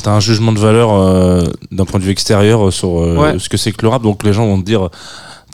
t'as un, jugement de valeur euh, d'un point de vue extérieur euh, sur euh, Ouais. ce que c'est que le rap. Donc les gens vont te dire,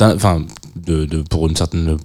enfin, de, de- pour une certaine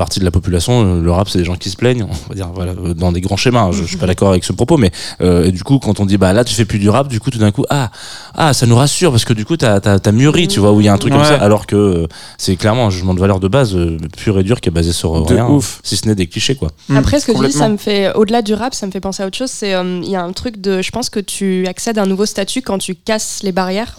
partie de la population, euh, le rap, c'est des gens qui se plaignent, on va dire, voilà, euh, dans des grands schémas. Je, je suis pas d'accord avec ce propos, mais euh, et du coup, quand on dit, bah là, tu fais plus du rap, du coup, tout d'un coup, ah, ah, ça nous rassure parce que du coup, t'as as, mûri, tu vois, où il y a un truc comme ça, alors que euh, c'est clairement un jugement de valeur de base euh, pur et dur qui est basé sur De rien, ouf. si ce n'est des clichés, quoi. Après, ce que tu dis, ça me fait, au-delà du rap, ça me fait penser à autre chose. C'est, euh, il y a un truc de, je pense que tu accèdes à un nouveau statut quand tu casses les barrières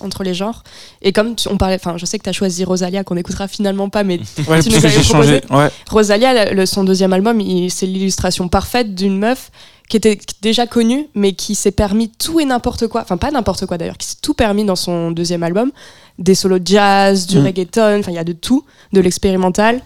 entre les genres. Et comme tu- on parlait, enfin, je sais que tu as choisi Rosalia, qu'on n'écoutera finalement pas, mais Ouais, Tu nous que avais j'ai changé. proposé Ouais. Rosalia, le- son deuxième album, c'est l'illustration parfaite d'une meuf qui était déjà connue, mais qui s'est permis tout et n'importe quoi. Enfin, pas n'importe quoi d'ailleurs, qui s'est tout permis dans son deuxième album. Des solos de jazz, du Mm. reggaeton, enfin, il y a de tout, de l'expérimental.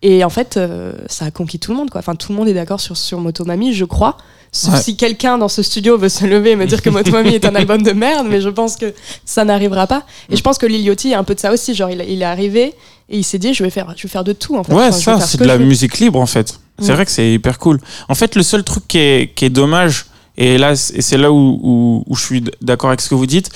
Et en fait, euh, ça a conquis tout le monde, quoi. Enfin, tout le monde est d'accord sur, sur Motomami, je crois. Sauf Ouais. si quelqu'un dans ce studio veut se lever et me dire que Motomami est un album de merde, mais je pense que ça n'arrivera pas. Et je pense que Lil Yachty a un peu de ça aussi. Genre, il, il est arrivé et il s'est dit, je vais faire, je vais faire de tout, en fait. Ouais, Enfin, ça, c'est de la musique libre en fait. C'est Ouais. vrai que c'est hyper cool. En fait, le seul truc qui est, qui est dommage, et là, et c'est là où, où, où je suis d'accord avec ce que vous dites,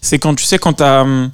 c'est quand tu sais, quand t'as, hum,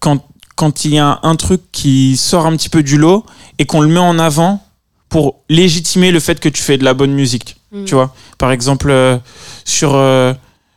quand, quand il y a un truc qui sort un petit peu du lot et qu'on le met en avant pour légitimer le fait que tu fais de la bonne musique. Mm. Tu vois, par exemple, euh, sur, euh,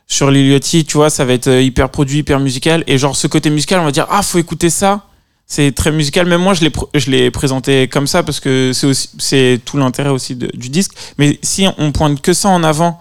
sur Liliotti, tu vois, ça va être euh, hyper produit, hyper musical. Et genre, ce côté musical, on va dire, ah, faut écouter ça. C'est très musical. Même moi, je l'ai, je l'ai présenté comme ça parce que c'est aussi, c'est tout l'intérêt aussi de- du disque. Mais si on pointe que ça en avant,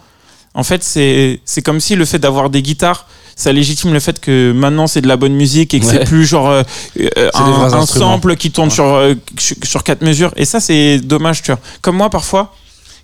en fait, c'est, c'est comme si le fait d'avoir des guitares, ça légitime le fait que maintenant c'est de la bonne musique et que Ouais. c'est plus genre euh, euh, un, sample qui tourne sur, euh, sur sur quatre mesures. Et ça, c'est dommage, tu vois. Comme moi, parfois,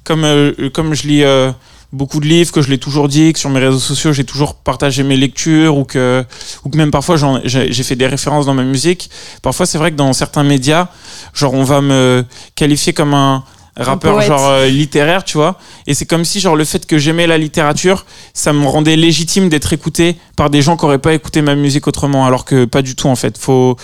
comme, euh, comme je lis euh, beaucoup de livres, que je l'ai toujours dit, que sur mes réseaux sociaux, j'ai toujours partagé mes lectures, ou que, ou que même parfois j'ai fait des références dans ma musique. Parfois, c'est vrai que dans certains médias, genre, on va me qualifier comme un rappeur genre euh, littéraire, tu vois. Et c'est comme si genre le fait que j'aimais la littérature, ça me rendait légitime d'être écouté par des gens qui auraient pas écouté ma musique autrement, alors que pas du tout en fait. Faut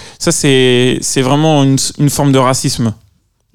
ça c'est c'est vraiment une, une forme de racisme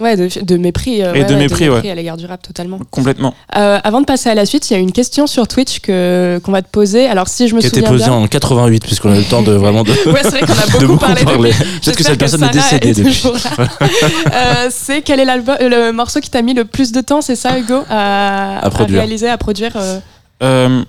Ouais, de, de mépris. euh, Et ouais, de ouais, mépris, ouais. à l'égard du rap, totalement. complètement. Euh, avant de passer à la suite, il y a une question sur Twitch que qu'on va te poser. Alors, si je me Qui a été souviens posé bien. en 88, puisqu'on a eu le temps de vraiment de, Ouais, c'est vrai qu'on a de beaucoup, beaucoup parlé. depuis. Peut-être que cette personne est Sarah décédée depuis. toujours là. Euh, c'est quel est le morceau qui t'a mis le plus de temps, c'est ça, Hugo, à, réaliser, à produire euh, Euh,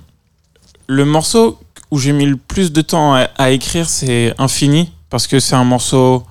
le morceau où j'ai mis le plus de temps à, à écrire, c'est Infini, parce que c'est un morceau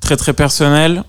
très très personnel,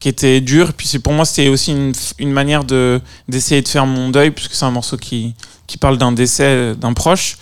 qui était dur. Puis c'est pour moi, c'était aussi une, une manière de d'essayer de faire mon deuil, puisque c'est un morceau qui, qui parle d'un décès d'un proche.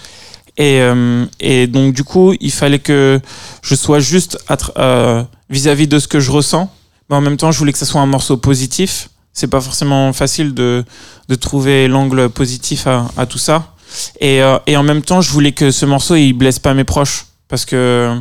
Et, euh, et donc du coup, il fallait que je sois juste à tr- euh, vis-à-vis de ce que je ressens, mais en même temps, je voulais que ça soit un morceau positif. C'est pas forcément facile de, de trouver l'angle positif à, à tout ça. Et, euh, et en même temps, je voulais que ce morceau il blesse pas mes proches parce que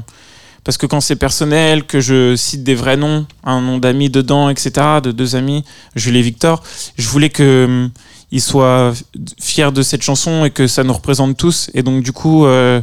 parce que quand c'est personnel, que je cite des vrais noms, un nom d'amis dedans, etc., de deux amis, Jules et Victor, je voulais que ils soient fiers de cette chanson et que ça nous représente tous. Et donc du coup, euh,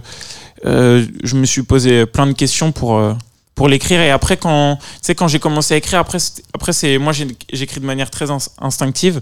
euh, je me suis posé plein de questions pour euh, pour l'écrire. Et après, quand quand j'ai commencé à écrire, après, après c'est moi j'écris de manière très ins- instinctive,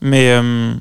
mais euh,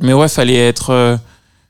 mais ouais, fallait être euh,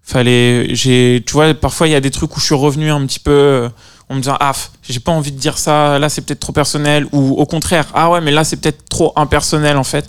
fallait j'ai tu vois parfois il y a des trucs où je suis revenu un petit peu en me disant ah j'ai pas envie de dire ça là c'est peut-être trop personnel ou au contraire ah ouais mais là c'est peut-être trop impersonnel en fait.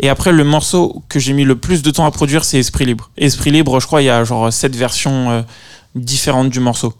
Et après le morceau que j'ai mis le plus de temps à produire c'est Esprit Libre. Esprit Libre je crois il y a genre sept versions euh, différentes du morceau.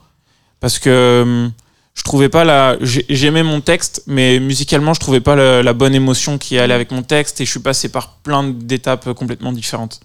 Parce que euh, je trouvais pas la j'ai- j'aimais mon texte mais musicalement je trouvais pas la bonne émotion qui allait avec mon texte et je suis passé par plein d'étapes complètement différentes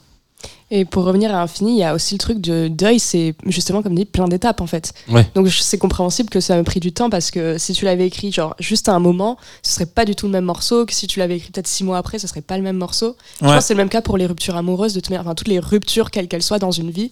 Et pour revenir à Infini, il y a aussi le truc de deuil, c'est justement, comme dit, plein d'étapes en fait. Ouais. Donc c'est compréhensible que ça m'a pris du temps parce que si tu l'avais écrit genre juste à un moment, ce serait pas du tout le même morceau que si tu l'avais écrit peut-être six mois après, ce serait pas le même morceau. Je pense que c'est le même cas pour les ruptures amoureuses, de toute manière, enfin toutes les ruptures quelles qu'elles soient dans une vie,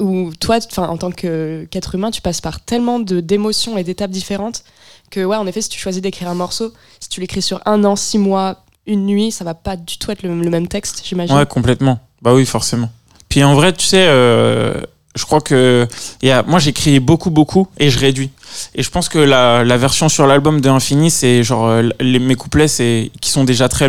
où toi, en tant qu'être humain, tu passes par tellement d'émotions et d'étapes différentes que ouais, en effet, si tu choisis d'écrire un morceau, si tu l'écris sur un an, six mois, une nuit, ça va pas du tout être le, le même texte, j'imagine. Ouais, complètement. Bah oui, forcément. Puis en vrai, tu sais, euh, je crois que il y a, moi j'écris beaucoup, beaucoup et je réduis. Et je pense que la, la version sur l'album de Infini, c'est genre euh, les, mes couplets, c'est qui sont déjà très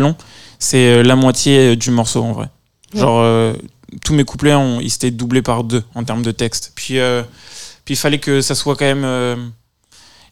longs, c'est euh, la moitié du morceau en vrai. Genre euh, tous mes couplets, ont, ils s'étaient doublés par deux en termes de texte. Puis euh, puis il fallait que ça soit quand même euh,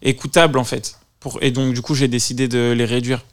écoutable en fait. Pour, et donc du coup, j'ai décidé de les réduire.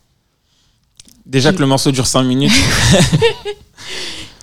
Déjà que le morceau dure 5 minutes.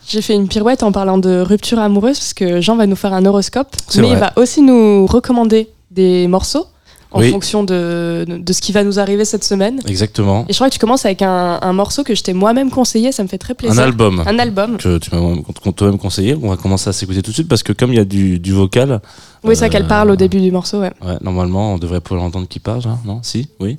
J'ai fait une pirouette en parlant de rupture amoureuse parce que Jean va nous faire un horoscope, C'est mais vrai. il va aussi nous recommander des morceaux en Oui. fonction de, de ce qui va nous arriver cette semaine. Exactement. Et je crois que tu commences avec un, un morceau que je t'ai moi-même conseillé, ça me fait très plaisir. Un album. Un album. Que tu m'as qu'on t'a même conseillé. On va commencer à s'écouter tout de suite parce que comme il y a du, du vocal. Oui, ça qu'elle euh, parle au début du morceau, ouais. Ouais, normalement, on devrait pouvoir l'entendre qui parle, hein, non? Si? Oui?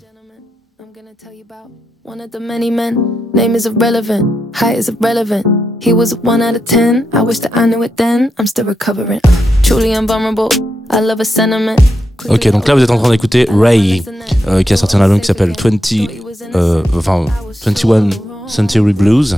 I'm gonna tell you about one of the many men. Name is irrelevant, height is irrelevant. He was a one out of ten. I wish that I knew it then. I'm still recovering. Truly invulnerable. I love a sentiment. Ok, donc là vous êtes en train d'écouter Ray, euh, qui a sorti un album qui s'appelle 20, euh, enfin 21 Century Blues.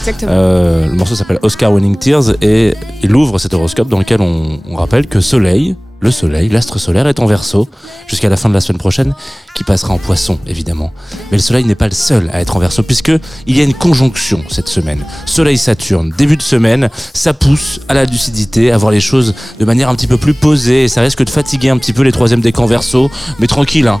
Euh, le morceau s'appelle Oscar Winning Tears et il ouvre cet horoscope dans lequel on, on rappelle que Soleil, le soleil, l'astre solaire est en verso jusqu'à la fin de la semaine prochaine, qui passera en poisson évidemment. Mais le soleil n'est pas le seul à être en verso, puisque il y a une conjonction cette semaine. Soleil-Saturne, début de semaine, ça pousse à la lucidité, à voir les choses de manière un petit peu plus posée, et ça risque de fatiguer un petit peu les troisièmes décans verso, mais tranquille, hein,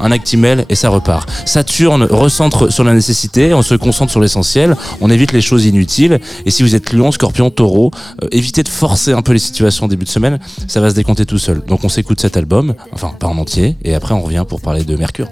un actimel et ça repart. Saturne recentre sur la nécessité, on se concentre sur l'essentiel, on évite les choses inutiles, et si vous êtes lion, scorpion, taureau, euh, évitez de forcer un peu les situations au début de semaine, ça va se décompter tout seul. Donc on s'écoute cet album, enfin pas en entier, et après on revient pour parler de Mercure.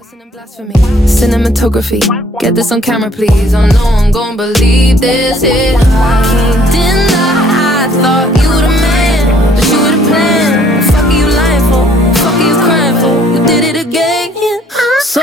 Cinematography, get this on camera, please. Oh no one gon' believe this. It. I can't deny. I thought you were the man, but you were the plan. Fuck are you lying for? Fuck are you crying for? You did it again. So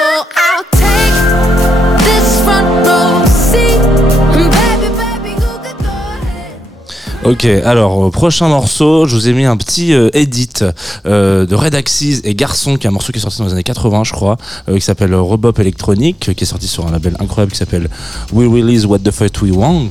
Ok, alors euh, prochain morceau, je vous ai mis un petit euh, edit euh, de Red Axis et Garçon, qui est un morceau qui est sorti dans les années 80, je crois, euh, qui s'appelle Robop Electronic, qui est sorti sur un label incroyable qui s'appelle We Release What the Fuck We Want.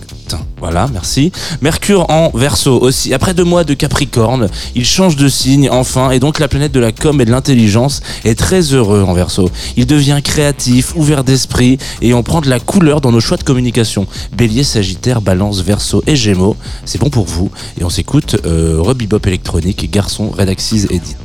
Voilà, merci. Mercure en verso aussi. Après deux mois de Capricorne, il change de signe enfin, et donc la planète de la com et de l'intelligence est très heureux en verso. Il devient créatif, ouvert d'esprit, et on prend de la couleur dans nos choix de communication. Bélier, Sagittaire, Balance, Verseau et Gémeaux, c'est bon pour vous. Et on s'écoute euh, Rebibop électronique, Garçon, Redaxis, Edit.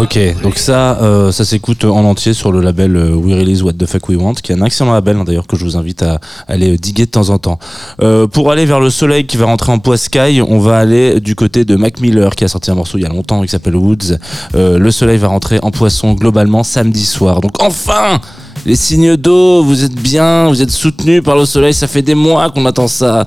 Ok, donc ça, euh, ça s'écoute en entier sur le label euh, We Release What the Fuck We Want, qui est un excellent label hein, d'ailleurs que je vous invite à aller diguer de temps en temps. Euh, pour aller vers le soleil qui va rentrer en poiscaille, on va aller du côté de Mac Miller qui a sorti un morceau il y a longtemps qui s'appelle Woods. Le soleil va rentrer en poisson globalement samedi soir. Donc enfin les signes d'eau, vous êtes bien, vous êtes soutenus par le soleil, ça fait des mois qu'on attend ça.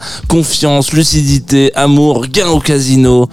Confiance, lucidité, amour, gain au casino.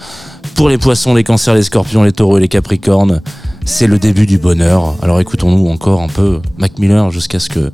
Pour les poissons, les cancers, les scorpions, les taureaux et les capricornes, c'est le début du bonheur. Alors écoutons-nous encore un peu Mac Miller jusqu'à ce que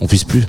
on puisse plus.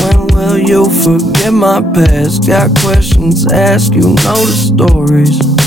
When will you forget my past? Got questions, ask you know the stories.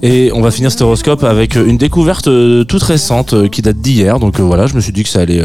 Et on va finir cet horoscope avec une découverte euh, toute récente euh, qui date d'hier. Donc euh, voilà, je me suis dit que ça allait,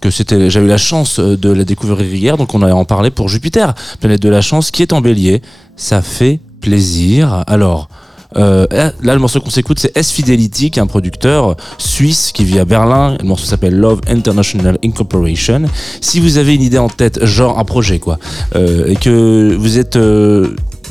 que c'était, j'avais eu la chance de la découvrir hier. Donc on allait en parler pour Jupiter, planète de la chance, qui est en Bélier. Ça fait plaisir. Alors. euh, là, le morceau qu'on s'écoute, c'est S Fidelity, qui est un producteur suisse qui vit à Berlin. Le morceau s'appelle Love International Incorporation. Si vous avez une idée en tête, genre un projet, quoi, et que vous êtes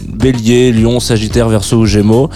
Bélier, Lion, Sagittaire, Verseau ou Gémeaux,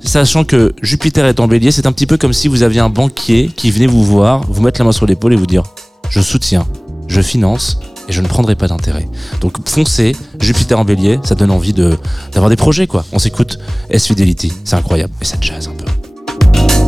sachant que Jupiter est en bélier, c'est un petit peu comme si vous aviez un banquier qui venait vous voir, vous mettre la main sur l'épaule et vous dire Je soutiens, je finance et je ne prendrai pas d'intérêt. Donc foncez, Jupiter en bélier, ça donne envie d'avoir des projets quoi. On s'écoute S Fidelity, c'est incroyable et ça jazz un peu.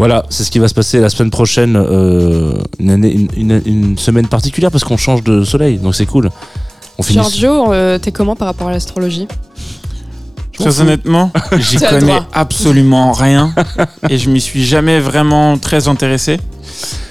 Voilà, c'est ce qui va se passer la semaine prochaine, euh, une, année- une- une- une semaine particulière parce qu'on change de soleil, donc c'est cool. On finit. Giorgio, euh, t'es comment par rapport à l'astrologie Très honnêtement, j'y connais absolument rien et je m'y suis jamais vraiment très intéressé.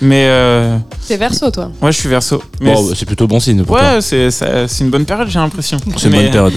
Mais euh, T'es verso, toi ouais, je suis verso. Mais Bon, bah, c'est plutôt bon signe pour toi. ouais, c'est une bonne période, j'ai l'impression. C'est une bonne période.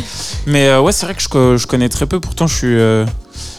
Mais euh, ouais, c'est vrai que je, co- je connais très peu. Pourtant, je suis, euh,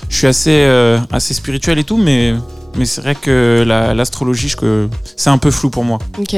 je suis assez, euh, assez spirituel et tout, mais, mais c'est vrai que la- l'astrologie, je que c'est un peu flou pour moi. Ok.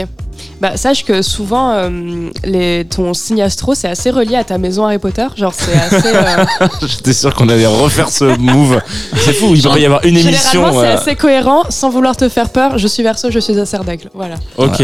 Bah, sache que souvent, euh, les, ton signe astro, c'est assez relié à ta maison Harry Potter. Genre, c'est assez. euh, J'étais sûr qu'on allait refaire ce move. C'est fou, il va y avoir une émission. Généralement, c'est euh, assez cohérent, sans vouloir te faire peur. Je suis verso, je suis d'aigle. Voilà. Ok,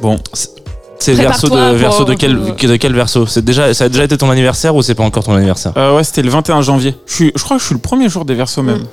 bon. C'est verso de, verso quel, de quel verso? C'est déjà, ça a déjà été ton anniversaire ou c'est pas encore ton anniversaire? Euh, ouais, c'était le 21 janvier. Je, suis, je crois que je suis le premier jour des versos même.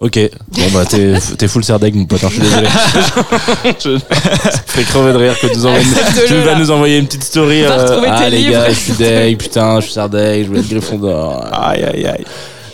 Ok. Bon bah t'es, t'es full serdeg mon pote, hein, je suis désolé. je, ça fait crever de rire que tu nous envoies une- Accepte-le, tu vas nous envoyer une petite story. Euh, ah les livres. gars, je suis deg, putain, je suis serdeg, je voulais être Gryffondor. Aïe, aïe, aïe.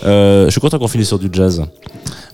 Euh, je suis content qu'on finisse sur du jazz.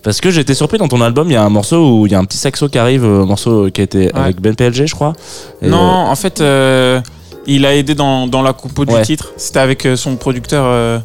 Parce que j'ai été surpris dans ton album, il y a un morceau où il y a un petit saxo qui arrive, euh, un morceau qui a été avec Ben PLG, je crois. Et, non, euh, en fait, il a aidé dans, dans la compo du titre. C'était avec son producteur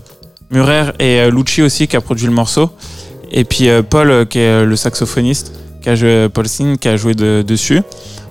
Murer et Lucci aussi qui a produit le morceau. Et puis euh, Paul, euh, qui est euh, le saxophoniste, qui a joué, Paul Singh, qui a joué de- dessus.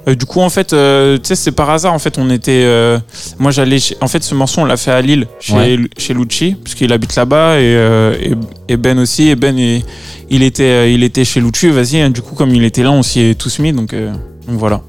Euh, du coup, en fait, euh, tu sais, c'est par hasard. En fait, on était. euh, moi, j'allais. chez- En fait, ce morceau, on l'a fait à Lille, chez, Ouais. chez Lucci, puisqu'il habite là-bas, et, euh, et, et Ben aussi. Et Ben, il, il était, euh, il était chez Lucci. Vas-y, hein, du coup, comme il était là, on s'y est tous mis. Donc, euh, donc voilà.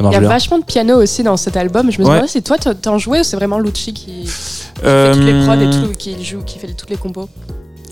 Il y a bien. vachement de piano aussi dans cet album. Je me Ouais. demandais si toi t'en- jouais ou c'est vraiment Lucci qui fait Euh, toutes les prods et tout, qui joue, qui fait toutes les combos.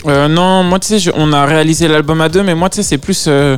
Euh, non, moi tu sais, on a réalisé l'album à deux, mais moi tu sais, c'est plus. euh,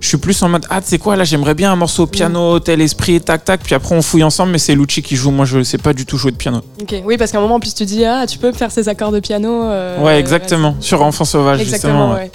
je suis plus en mode Ah, tu sais quoi, là j'aimerais bien un morceau piano, tel esprit, tac tac, puis après on fouille ensemble, mais c'est Lucci qui joue. Moi je sais pas du tout jouer de piano. Ok, oui, parce qu'à un moment en plus tu dis ah tu peux faire ces accords de piano. euh, ouais, exactement. Sur Enfant Sauvage, Exactement, justement. ouais.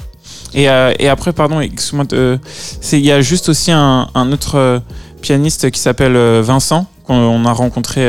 Et, et après, pardon, excuse-moi, il y a juste aussi un, un autre pianiste qui s'appelle Vincent, qu'on on a rencontré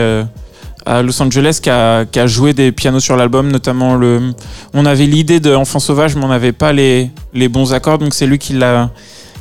à Los Angeles, qui a, qui a joué des pianos sur l'album, notamment le. On avait l'idée de Enfant Sauvage, mais on n'avait pas les, les bons accords, donc c'est lui qui l'a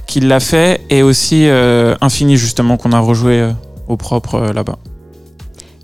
qui l'a fait, et aussi euh, Infini, justement, qu'on a rejoué euh, au propre euh, là-bas.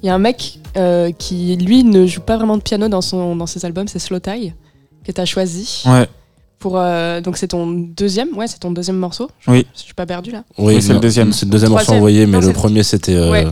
Il y a un mec qui lui ne joue pas vraiment de piano dans, son, dans ses albums, c'est Slow Tie, que tu as choisi. Ouais. Pour, euh, donc c'est ton deuxième, ouais, c'est ton deuxième morceau. Je, Oui. je suis pas perdu là. Oui, Oui, c'est le deuxième. C'est le deuxième morceau envoyé, mais Non, le c'est- premier c'était euh, Ouais.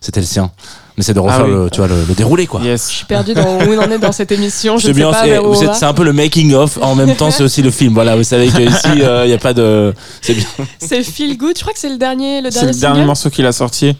c'était le sien. Mais c'est de refaire Ah oui. le, tu vois, le, le déroulé quoi. Yes. Je suis perdu dans où on en est dans cette émission. Je C'est ne sais bien, pas c'est c'est un peu le making of. En même temps, c'est aussi le film. Voilà, vous savez que ici, il n'y a pas de. C'est bien. C'est Feel Good. Je crois que c'est le dernier, le C'est dernier le dernier morceau qu'il a sorti.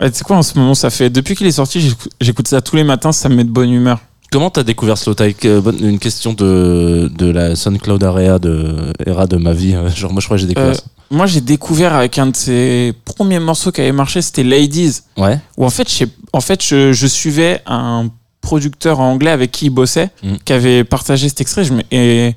Ouais, tu sais quoi, en ce moment, ça fait. Depuis qu'il est sorti, j'écoute- j'écoute ça tous les matins, ça me met de bonne humeur. Comment t'as découvert Slow Tie Que- bonne- Une question de, de la SoundCloud area de, era de ma vie. Genre, moi, je crois que j'ai découvert Euh, ça. Moi, j'ai découvert avec un de ses premiers morceaux qui avait marché, c'était Ladies. Ouais. Où en fait, en fait je, je suivais un producteur anglais avec qui il bossait, Mm. qui avait partagé cet extrait. Et,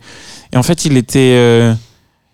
et en fait, il était. euh,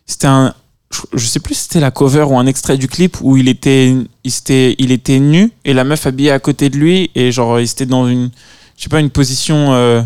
c'était un. Je, je sais plus si c'était la cover ou un extrait du clip où il était, il, était, il était nu et la meuf habillée à côté de lui et genre, il était dans une. Je sais pas, une position. euh,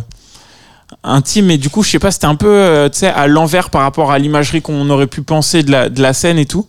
intime et du coup je sais pas c'était un peu euh, à l'envers par rapport à l'imagerie qu'on aurait pu penser de la, de la scène et tout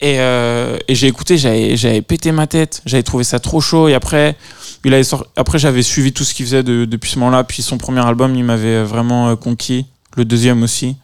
et, euh, j'ai écouté j'avais pété ma tête j'avais trouvé ça trop chaud et après il après j'avais suivi tout ce qu'il faisait de- depuis ce moment-là puis son premier album il m'avait vraiment conquis le deuxième aussi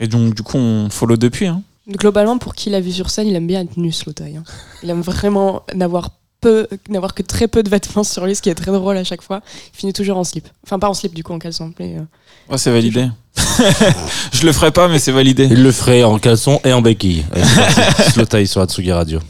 et donc du coup on follow depuis hein. Globalement, pour qui l'a vu sur scène, il aime bien être nu, Slow Tie. hein. Il aime vraiment n'avoir peu, n'avoir que très peu de vêtements sur lui, ce qui est très drôle à chaque fois. Il finit toujours en slip. Enfin, pas en slip du coup, en caleçon. Mais, euh, Ouais, c'est validé je le ferai pas mais c'est validé Il le ferait en caleçon et en béquille. Allez, c'est parti. Slow Tie sur Atsugi Radio.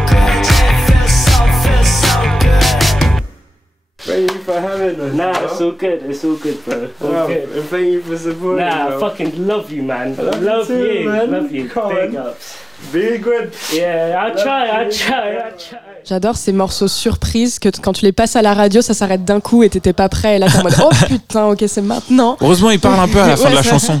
Love you, man. I love you too, man. Love you. Come Big on. ups. Be good. Yeah, I Love try, I you. try, I try. J'adore ces morceaux surprises que quand tu les passes à la radio, ça s'arrête d'un coup et t'étais pas prêt. Et là, t'es en mode oh putain, ok, c'est maintenant. Heureusement, il parle un peu à la fin Ouais, de la ça- chanson.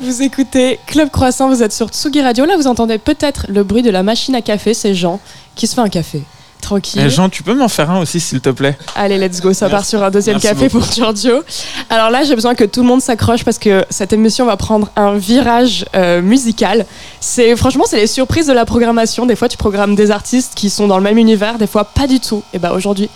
Vous écoutez Club Croissant, vous êtes sur Tsugi Radio. Là, vous entendez peut-être le bruit de la machine à café. C'est Jean qui se fait un café. Tranquille. Eh, Jean, tu peux m'en faire un aussi, s'il te plaît Allez, let's go. Ça Merci. part sur un deuxième Merci café beaucoup. pour Giorgio. Alors là, j'ai besoin que tout le monde s'accroche parce que cette émission va prendre un virage euh, musical. C'est franchement, c'est les surprises de la programmation. Des fois, tu programmes des artistes qui sont dans le même univers, des fois pas du tout. Et bah aujourd'hui,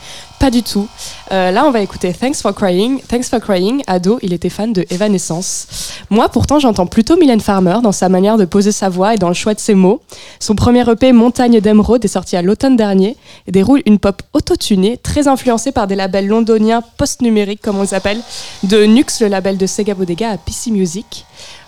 pas du tout. Euh, là, on va écouter Thanks for Crying. Thanks for Crying. Ado, il était fan de Evanescence. Moi, pourtant, j'entends plutôt Mylène Farmer dans sa manière de poser sa voix et dans le choix de ses mots. Son premier EP, Montagne d'émeraude, est sorti à l'automne dernier et déroule une pop autotunée, très influencée par des labels londoniens post-numériques, comme on les appelle, de Nux, le label de Sega Bodega, à PC Music.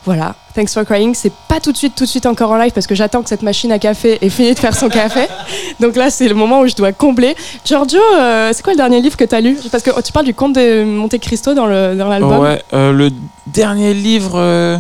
Voilà, Thanks for Crying, c'est pas tout de suite, tout de suite encore en live parce que j'attends que cette machine à café ait fini de faire son café. Donc là, c'est le moment où je dois combler. Giorgio, euh, c'est quoi le dernier livre que t'as lu? Parce que oh, tu parles du conte de Monte Cristo dans le- dans l'album. Ouais, euh, le dernier livre euh,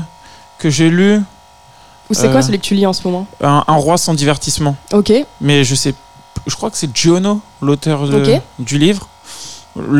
que j'ai lu, Ou c'est euh, quoi celui que tu lis en ce moment? Un, Un roi sans divertissement. Ok. Mais je sais, je crois que c'est Giono, l'auteur du livre.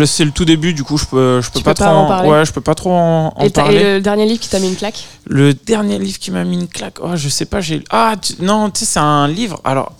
C'est le tout début, du coup, je peux, je peux pas peux trop en parler Ouais, je peux pas trop en, en et, parler. et le dernier livre qui t'a mis une claque Le dernier livre qui m'a mis une claque, oh, je sais pas, j'ai. Ah, tu- non, tu sais, c'est un livre. Alors,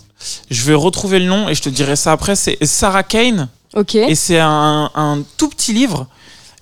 je vais retrouver le nom et je te dirai ça après. C'est Sarah Kane. Ok. Et c'est un, un tout petit livre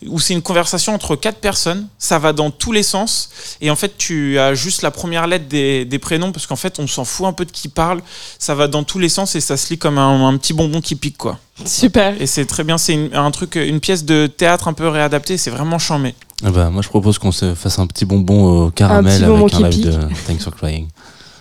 où c'est une conversation entre quatre personnes. Ça va dans tous les sens. Et en fait, tu as juste la première lettre des, des prénoms parce qu'en fait, on s'en fout un peu de qui parle. Ça va dans tous les sens et ça se lit comme un, un petit bonbon qui pique, quoi. Super. Et c'est très bien. C'est une- un truc, une pièce de théâtre un peu réadaptée. C'est vraiment charmé. Ah bah, moi, je propose qu'on se fasse un petit bonbon au caramel petit bonbon avec un qui live pique. de Thanks for Crying.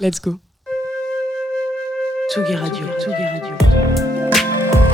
Let's go. Tsugi Radio. Tsugi Radio.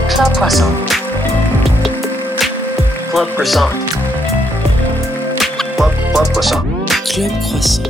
Club Croissant. Club Croissant. Club, Club Croissant. Club Croissant.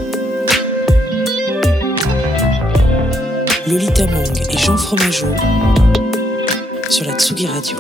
Lolita Mang et Jean Fromageau sur la Tsugi Radio.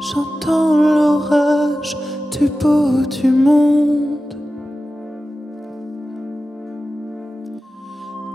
J'entends l'orage du beau du monde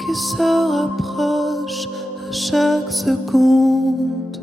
qui se rapproche chaque seconde.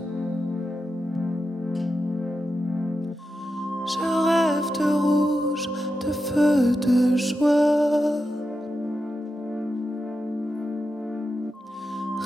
Je rêve de rouge, de feu, de joie.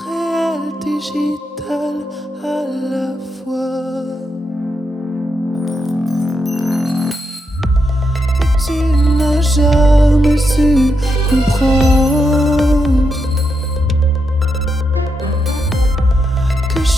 Réel, digital à la fois. Et tu n'as jamais su comprendre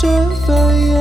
je veuille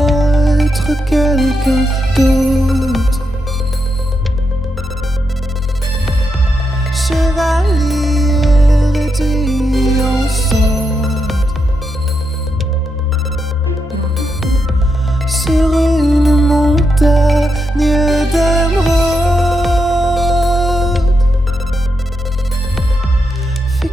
être quelqu'un d'autre. Chevalier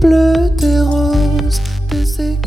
des roses, des.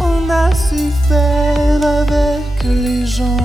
On a su faire avec les gens.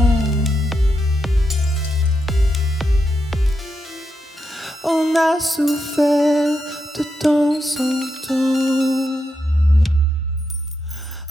On a souffert de temps en temps.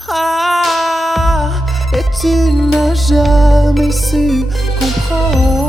Ah, et tu n'as jamais su comprendre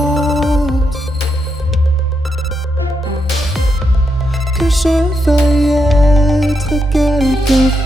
être quelqu'un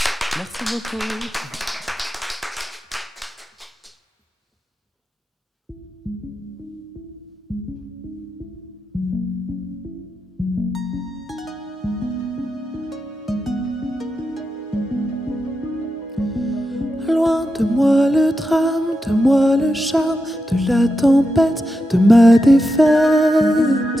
de moi le drame, de moi le charme, de la tempête, de ma défaite.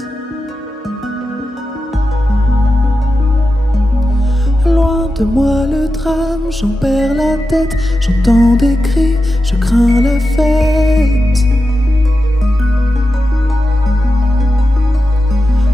Loin de moi le drame, j'en perds la tête, j'entends des cris, je crains la fête.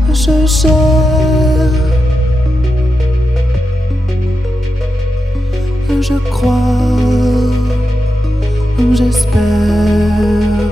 Je cherche, je crois, j'espère,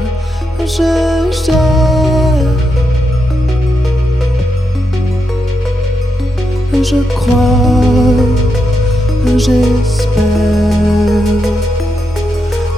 je cherche. Je crois, j'espère.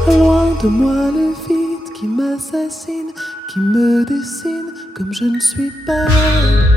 Loin de moi le vide qui m'assassine, qui me dessine comme je ne suis pas.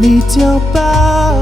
N'y tiens pas.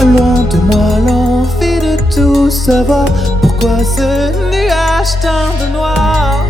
Loin de moi l'envie de tout savoir, pourquoi ce nuage teint de noir?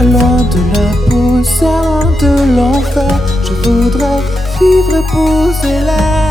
Loin de la poussière, loin de l'enfer, je voudrais vivre et poser l'air.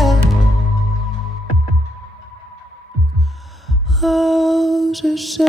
Je cherche.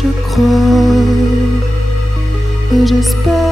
Je crois, j'espère,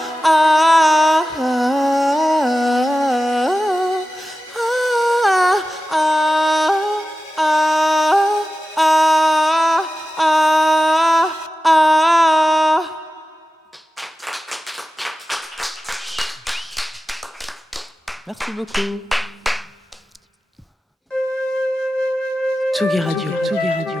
Tsugi Radio, Tsugi Radio.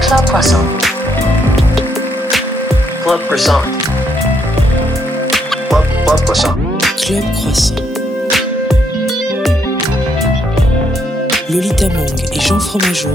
Club Croissant. Club Croissant. Club, Club Croissant. Club Croissant. Lolita Mang et Jean Fromageau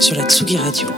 sur la Tsugi Radio.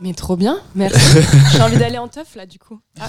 Mais trop bien, merci. J'ai envie d'aller en teuf là du coup. Ah,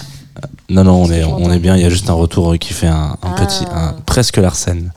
Non, non, on est, on est bien. Il y a juste un retour qui fait un, un Ah. petit, un, presque Larsen.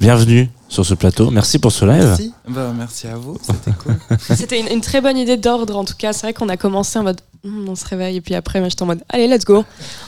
Bienvenue sur ce plateau. Merci pour ce live. Merci. Bah, merci à vous, c'était cool. C'était une, une très bonne idée d'ordre en tout cas. C'est vrai qu'on a commencé en mode Hum, on se réveille et puis après moi j'étais en mode allez let's go,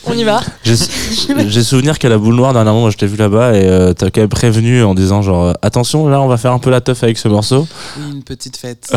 on y va. J'ai souvenir qu'à la boule noire, dernièrement, moi je t'ai vu là-bas et euh, t'as quand même prévenu en disant genre euh, attention, là on va faire un peu la teuf avec ce morceau. Oui, une petite fête.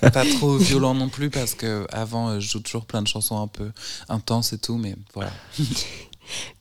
pas, pas trop violent non plus parce que avant euh, je joue toujours plein de chansons un peu intenses et tout, mais voilà.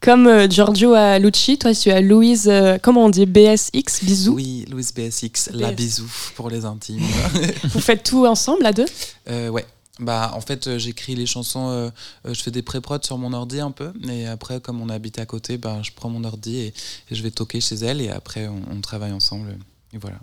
Comme euh, Giorgio à Lucci, toi tu as Louise, euh, comment on dit BSX, bisous. Oui, Louis BSX, la BS. bisou pour les intimes. Vous faites tout ensemble à deux Euh, ouais. Bah, en fait, euh, j'écris les chansons, euh, je fais des pré-prod sur mon ordi un peu, et après, comme on habite à côté, bah, je prends mon ordi et, et je vais toquer chez elle, et après, on, on travaille ensemble, et voilà.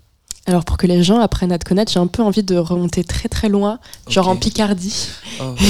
Alors pour que les gens apprennent à te connaître, j'ai un peu envie de remonter très très loin, genre en Picardie. Oh.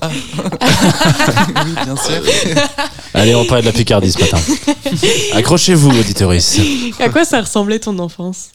Ah. oui, bien sûr. Allez, on parle de la Picardie ce matin. Accrochez-vous, auditoris. à quoi ça ressemblait ton enfance?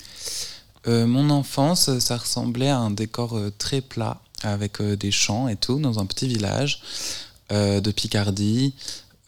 Euh, mon enfance, ça ressemblait à un décor euh, très plat, avec euh, des champs et tout, dans un petit village euh, de Picardie.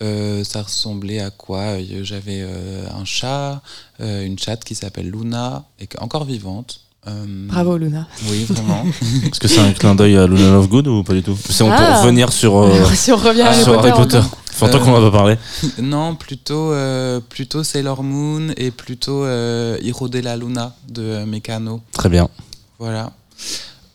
Euh, ça ressemblait à quoi? Euh, J'avais euh, un chat, euh, une chatte qui s'appelle Luna, et qui est encore vivante. Euh, Bravo, Luna. Oui, vraiment. Est-ce que c'est un clin d'œil à Luna Lovegood ou pas du tout? C'est on peut Ah. revenir sur, euh, Si on revient à sur Harry Potter. Fait longtemps qu'on en a pas parlé. non, plutôt, euh, plutôt Sailor Moon et plutôt euh, Hiro de la Luna de euh, Mécano. Très bien. Voilà.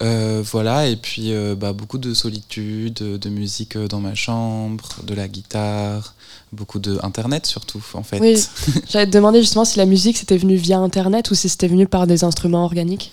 Euh, voilà, et puis euh, bah, beaucoup de solitude, de musique euh, dans ma chambre, de la guitare, beaucoup de internet surtout en fait. Oui, j'allais te demander justement si la musique c'était venu via internet ou si c'était venu par des instruments organiques?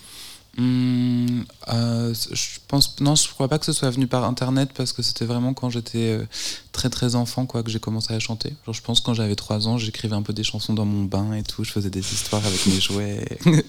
Hum, euh, je pense non, je crois pas que ce soit venu par internet parce que c'était vraiment quand j'étais euh, très très enfant quoi que j'ai commencé à chanter. Genre je pense quand j'avais 3 ans, j'écrivais un peu des chansons dans mon bain et tout, je faisais des histoires avec mes jouets.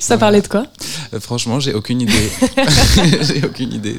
Ça parlait de quoi? Euh, Franchement, j'ai aucune idée. j'ai aucune idée.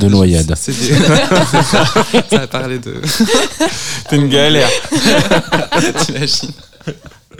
De noyade. C'est des- c'est ça. ça a parlé de. T'es une galère. T'imagines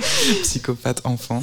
Psychopathe enfant.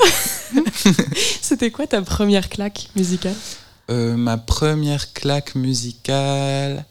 C'était quoi ta première claque musicale? Euh, ma première claque musicale.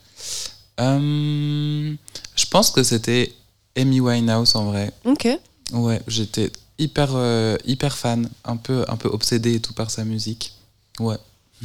euh, je pense que c'était Amy Winehouse en vrai. Ok. Ouais, j'étais hyper, euh, hyper fan, un peu, un peu obsédé et tout par sa musique. Ouais.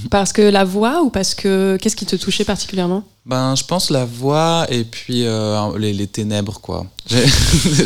Parce que la voix ou parce que qu'est-ce qui te touchait particulièrement? Ben, je pense la voix et puis euh, les, les ténèbres, quoi. Je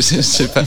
sais pas,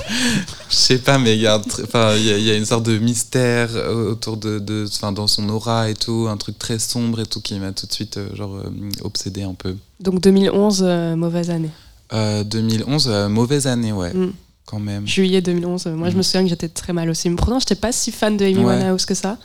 je sais pas, mais il y, y, y a une sorte de mystère euh, autour de, de, enfin, dans son aura et tout, un truc très sombre et tout qui m'a tout de suite, euh, genre, euh, obsédé un peu. Donc 2011, euh, mauvaise année. Euh, 2011, euh, mauvaise année, ouais, Mm. quand même. Juillet 2011, euh, moi je me souviens que j'étais très mal aussi. Mais pourtant, j'étais pas si fan de Amy Ouais. Winehouse que ça,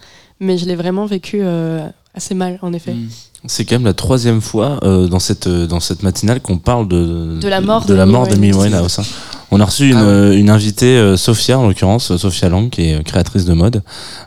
mais je l'ai vraiment vécu euh, assez mal en effet. Mm. C'est quand même la troisième fois euh, dans cette euh, dans cette matinale qu'on parle de De la mort de la d'Amy mort d'Amy Winehouse. Winehouse. hein. On a reçu une, Ah ouais. euh, une invitée, euh, Sophia en l'occurrence, Sophia Lang, qui est créatrice de mode,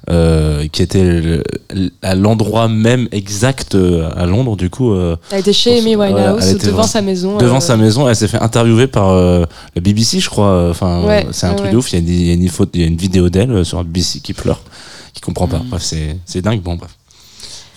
euh, qui était le- à l'endroit même exact euh, à Londres, du coup. euh, Elle était chez Amy Voilà, Winehouse, elle était devant sa maison. devant euh, sa maison. Elle s'est fait interviewer par euh, la BBC, je crois. Enfin, Ouais, c'est un ouais, truc de ouf. Il y a, des- il y a une, faute, il y a une vidéo d'elle euh, sur la BBC qui pleure, qui comprend pas. Mhm. Bref, c'est c'est dingue. Bon, bref.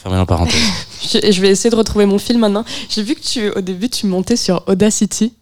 Fermez la parenthèse. Je, je vais essayer de retrouver mon fil maintenant. J'ai vu que tu, au début, tu montais sur Audacity.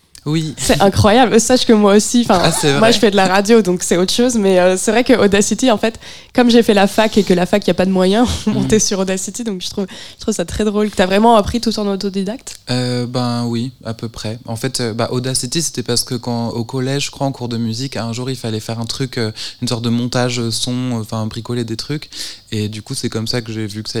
Oui. C'est incroyable. Sache que moi aussi, enfin, Ah, moi je fais de la radio, donc c'est autre chose. Mais euh, c'est vrai que Audacity, en fait, comme j'ai fait la fac et que la fac, il n'y a pas de moyens, on Mhm. montait sur Audacity, donc je trouve, je trouve ça très drôle. Tu as vraiment appris tout en autodidacte? Euh, ben oui, à peu près. En fait, euh, bah, Audacity, c'était parce que quand au collège, je crois, en cours de musique, un jour, il fallait faire un truc, une sorte de montage son, enfin bricoler des trucs. Et du coup, c'est comme ça que j'ai vu que ça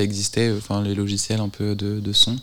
existait, enfin les logiciels un peu de, de son.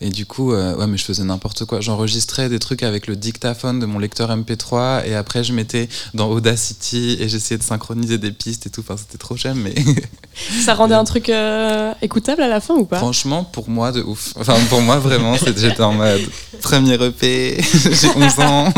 Et du coup, euh, ouais, mais je faisais n'importe quoi. J'enregistrais des trucs avec le dictaphone de mon lecteur MP3 et après je mettais dans Audacity et j'essayais de synchroniser des pistes et tout. Enfin, c'était trop j'aime, mais Ça rendait un truc euh, écoutable à la fin ou pas? Franchement, pour moi, de ouf. Enfin, pour moi, vraiment, j'étais en mode premier EP, j'ai 11 ans,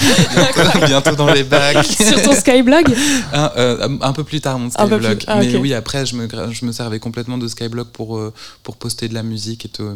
bientôt, bientôt dans les bacs. Sur ton Skyblog? Un, euh, un peu plus tard, mon Skyblock. ah, Mais oui, après, je me, je me servais complètement de Skyblock pour, euh, pour poster de la musique et tout.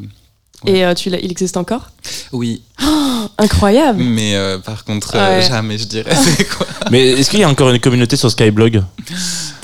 Et euh, tu l'as- il existe encore? Oui, Oh, Incroyable. Mais euh, par contre, euh, Ouais. jamais, je dirais. Quoi? Mais est-ce qu'il y a encore une communauté sur Skyblog?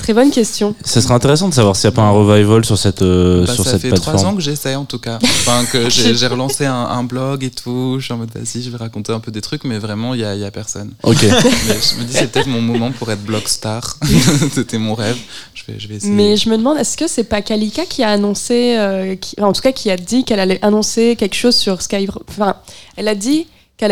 Très bonne question. Ça serait intéressant de savoir s'il n'y a pas un revival sur cette, euh, Bah, sur ça cette fait plateforme. trois ans que j'essaie en tout cas. Enfin, que j'ai relancé un, un blog et tout. Je suis en mode vas-y, je vais raconter un peu des trucs, mais vraiment, il n'y a, y a personne. Ok. Mais je me dis, c'est peut-être mon moment pour être blog star. C'était mon rêve. Je vais, je vais essayer. Mais je me demande, est-ce que c'est pas Kalika qui a annoncé, euh, qui- enfin, en tout cas qui a dit qu'elle allait annoncer quelque chose sur Sky. Enfin, elle a dit qu'elle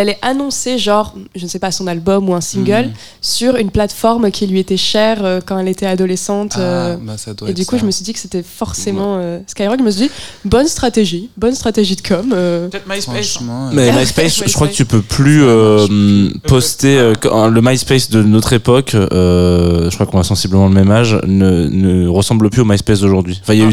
allait annoncer, genre, je ne sais pas, son album ou un single Mhm. sur une plateforme qui lui était chère euh, quand elle était adolescente. Ah, euh, bah, ça doit et être du coup, ça. je me suis dit que c'était forcément euh, Skyrock. Je me suis dit, bonne stratégie, bonne stratégie de com. euh. Peut-être MySpace. Franchement, euh, Mais MySpace, je crois que tu peux plus euh, poster euh, quand- le MySpace de notre époque. euh, je crois qu'on a sensiblement le même âge. Ne, ne ressemble plus au MySpace d'aujourd'hui. Enfin, il y a eu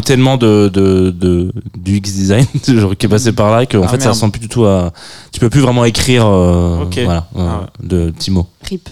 tellement de, de, de du X design genre, qui est passé par là qu'en Ah, fait, ça merde. ressemble plus du tout à. Tu peux plus vraiment écrire. Euh, Ok. Voilà, euh, Ah de petits mots. Rip.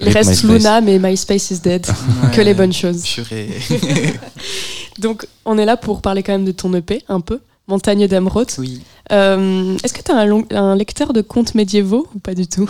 Il Rip reste MySpace. Luna, mais MySpace is dead. ouais, que les bonnes choses. Purée. Donc, on est là pour parler quand même de ton EP, un peu. Montagne d'émeraude. oui. Euh, Est-ce que tu as un, long- un lecteur de contes médiévaux ou pas du tout?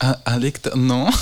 Un, un lecteur Non.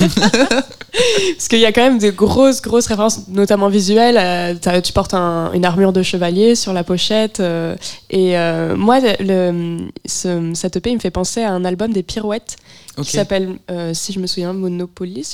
Parce qu'il y a quand même des grosses, grosses références, notamment visuelles. Euh, tu portes un- une armure de chevalier sur la pochette. euh, et euh, moi, le, ce- cette EP, il me fait penser à un album des Pirouettes qui s'appelle, si je me souviens,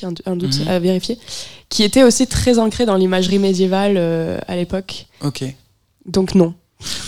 a un, un doute Mhm. à vérifier, qui était aussi très ancré dans l'imagerie médiévale à l'époque. Ok. Donc non.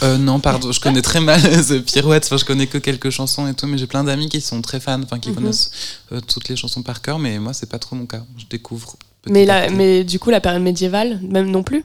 Euh, non, pardon, je connais très mal The Pirouettes. Enfin, je connais que quelques chansons et tout, mais j'ai plein d'amis qui sont très fans, enfin, qui Mhm. connaissent euh, toutes les chansons par cœur, mais moi, c'est pas trop mon cas. Je découvre. Mais, la, mais du coup, la période médiévale, même non plus?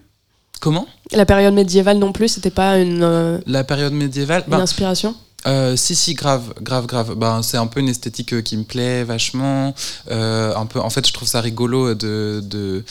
Comment? La période médiévale non plus, c'était pas une, euh, La période médiévale une ben, inspiration? Euh, si si grave grave grave ben c'est un peu une esthétique euh, qui me plaît vachement Euh, un peu en fait je trouve ça rigolo de de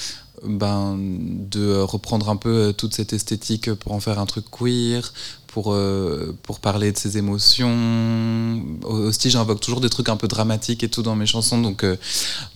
ben de reprendre un peu euh, toute cette esthétique pour en faire un truc queer pour euh, pour parler de ses émotions. Aussi j'invoque toujours des trucs un peu dramatiques et tout dans mes chansons donc euh,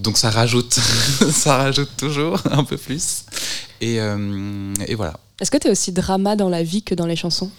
donc ça rajoute ça rajoute toujours un peu plus. Et euh, et voilà. Est-ce que tu es aussi drama dans la vie que dans les chansons?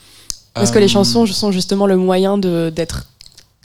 Est-ce que les chansons sont justement le moyen d'être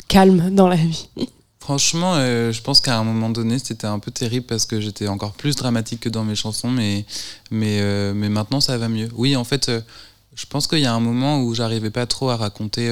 calme dans la vie Franchement, euh, je pense qu'à un moment donné, c'était un peu terrible parce que j'étais encore plus dramatique que dans mes chansons, mais, euh, maintenant, ça va mieux. Oui, en fait, euh, je pense qu'il y a un moment où j'arrivais pas trop à raconter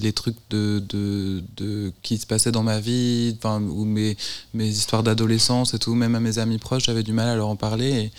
les trucs qui se passaient dans ma vie, ou mes, histoires d'adolescence et tout, même à mes amis proches, j'avais du mal à leur en parler.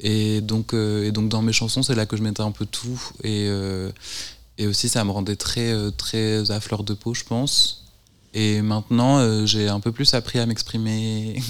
Et, donc, dans mes chansons, c'est là que je mettais un peu tout. Et, et aussi, ça me rendait très, très à fleur de peau, je pense. Et maintenant, euh, j'ai un peu plus appris à m'exprimer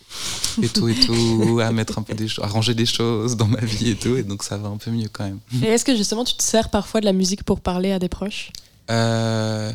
et tout et tout, à mettre un peu des choses, à ranger des choses dans ma vie et tout, et donc ça va un peu mieux quand même. Et est-ce que justement tu te sers parfois de la musique pour parler à des proches? Euh,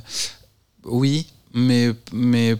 oui, mais mais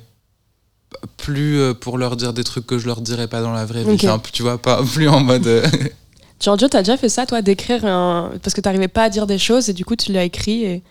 plus euh, pour leur dire des trucs que je leur dirais pas dans la vraie vie. Enfin, tu vois, pas plus en mode. euh, Giorgio, t'as déjà fait ça, toi, d'écrire un. Parce que t'arrivais pas à dire des choses et du coup tu l'as écrit et.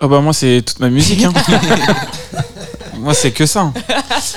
Oh bah moi c'est toute ma musique. hein. moi c'est que ça.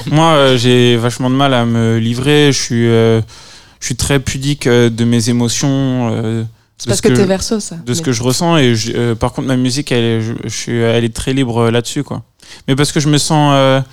Moi euh, j'ai vachement de mal à me livrer. Je suis, euh, je suis très pudique euh, de mes émotions. C'est parce ce que t'es verso, ça. De ce Mais- que je ressens et je- par contre ma musique elle est, je, je suis, elle est très libre là-dessus quoi. Mais parce que je me sens,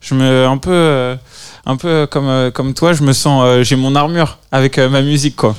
je me un peu. un peu comme, comme toi, je me sens, j'ai mon armure avec ma musique, quoi.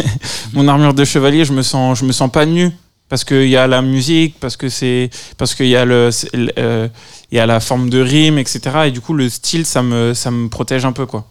mon armure de chevalier, je me sens, je me sens pas nu parce qu'il y a la musique, parce que c'est, parce qu'il y a le, euh, il y a la forme de rime, etc. Et du coup, le style, ça me, ça me protège un peu, quoi.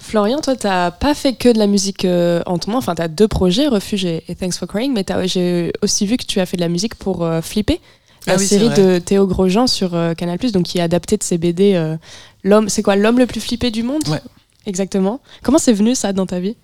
Florian, toi, t'as pas fait que de la musique euh, en ton nom. Enfin, t'as deux projets, Refuge et, et Thanks for Crying, mais t'as- j'ai aussi vu que tu as fait de la musique pour euh, Flipper, la Ah oui, série de Théo Grosjean sur euh, Canal+, donc qui est adaptée de ses BD. euh, L'homme, c'est quoi, l'homme le plus flippé du monde? Ouais. Exactement. Comment c'est venu ça dans ta vie?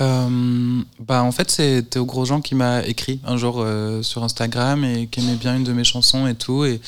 Euh, bah en fait c'est Théo Grosjean qui m'a écrit un jour euh, sur Instagram et qui aimait bien une de mes chansons et tout. Et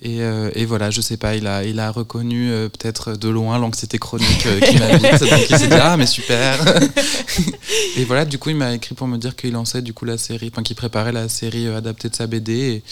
et, euh, et voilà je sais pas il a il a reconnu peut-être de loin l'anxiété chronique qui m'habite donc il s'est dit ah mais super. Et voilà du coup il m'a écrit pour me dire qu'il lançait du coup la série enfin qu'il préparait la série adaptée de sa BD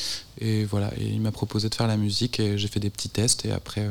et, et voilà et il m'a proposé de faire la musique et j'ai fait des petits tests. Et après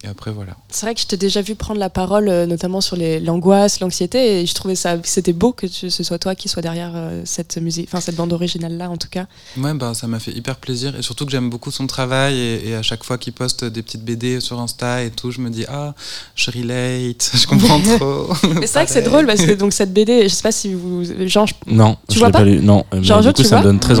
et après voilà C'est vrai que je t'ai déjà vu prendre la parole, euh, notamment sur l'angoisse, l'anxiété, et je trouvais ça, c'était beau que tu- ce soit toi qui soit derrière euh, cette musique, enfin cette bande originale là en tout cas. Ouais, bah, ça m'a fait hyper plaisir et surtout que j'aime beaucoup son travail et, et à chaque fois qu'il poste des petites BD sur Insta et tout, je me dis ah, je relate, je comprends trop. Mais c'est vrai que c'est drôle parce que donc cette BD, je sais pas si vous, genre, je- Non, tu je vois l'ai pas, pas lu. Non, mais Giorgio, du coup, tu ça me donne très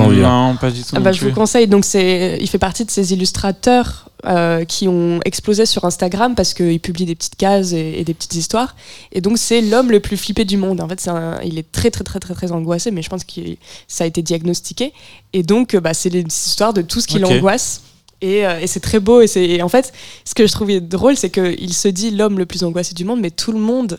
envie. hein. Non, pas du tout. Ah bah, je vous conseille. Donc c'est, il fait partie de ces illustrateurs euh, qui ont explosé sur Instagram parce qu'il publie des petites cases et, et des petites histoires. Et donc c'est l'homme le plus flippé du monde. En fait, un- il est très très très très très angoissé, mais je pense que ça a été diagnostiqué. Et donc euh, bah, c'est les histoires de tout ce qui l'angoisse. Et, euh, et c'est très beau. Et, en fait, ce que je trouvais drôle, c'est qu'il se dit l'homme le plus angoissé du monde, mais tout le monde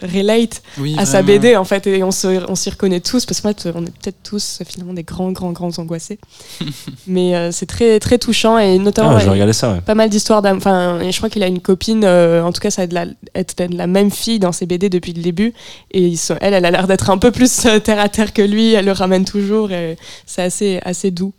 relate Oui, à sa. BD en fait. Et on, s'y reconnaît tous parce qu'en fait, on est peut-être tous finalement des grands, grands, grands angoissés. mais euh, c'est très, très touchant et notamment. Ah, ouais, ça, ouais. Pas mal d'histoires d'âme. Enfin, et je crois qu'il a une copine, euh, en tout cas, ça a de la, être de la même fille dans ses BD depuis le début. Et ils sont- elle, elle a l'air d'être un peu plus terre à terre que lui. Elle le ramène toujours et c'est assez, assez doux.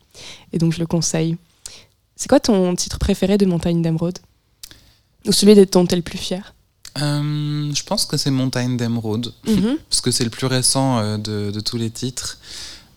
Et donc, je le conseille. C'est quoi ton titre préféré de Montagne d'Emeraude Ou celui dont t'es le plus fier Euh, je pense que c'est Montagne d'Emeraude Mhm. parce que c'est le plus récent euh, de, de tous les titres.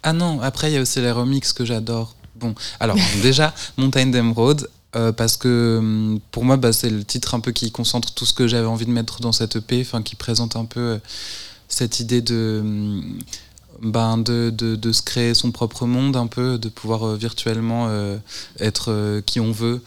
Ah non, après il y a aussi les remixes que j'adore. Bon, alors déjà Montagne d'Emeraude, Euh, parce que hum, pour moi, bah, c'est le titre un peu qui concentre tout ce que j'avais envie de mettre dans cette EP, enfin qui présente un peu euh, cette idée de, hum, ben, de, de, de se créer son propre monde un peu, de pouvoir euh, virtuellement euh, être euh, qui on veut.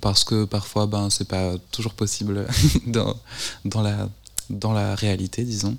parce que parfois, ben, c'est pas toujours possible dans, dans, la, dans la réalité, disons.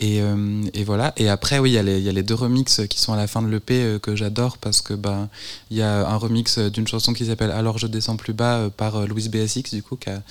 Et, euh, et voilà. Et après, oui, il y, a les- deux remixes qui sont à la fin de l'EP euh, que j'adore parce que ben il y a un remix d'une chanson qui s'appelle Alors je descends plus bas euh, par Louise BSX du coup qui a,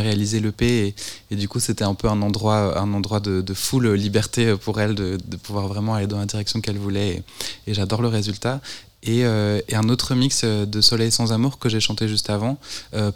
réalisé l'EP et, du coup c'était un peu un endroit un endroit de, de full liberté pour elle de, pouvoir vraiment aller dans la direction qu'elle voulait et, j'adore le résultat. Et, un autre euh, de Soleil sans amour que j'ai chanté juste avant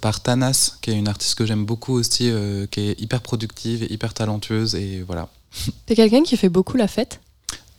par Tanas, qui est une artiste que j'aime beaucoup aussi, qui est hyper productive hyper talentueuse. Et voilà. T'es quelqu'un qui fait beaucoup la fête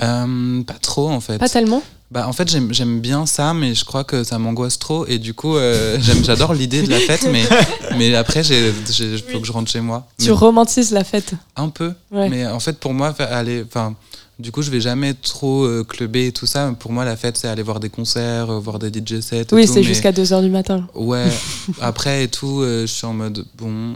Euh, pas trop en fait. Pas tellement Bah en fait j'aime bien ça mais je crois que ça m'angoisse trop et du coup euh, j'adore l'idée de la fête mais mais après j'ai j'ai- faut que je rentre chez moi. Tu Mais- romantises la fête un peu Ouais. mais en fait pour moi aller enfin du coup je vais jamais trop euh, clubber et tout ça pour moi la fête c'est aller voir des concerts euh, voir des DJ sets et Oui, c'est mais- jusqu'à 2h du matin. Ouais, après et tout, euh, je suis en mode bon,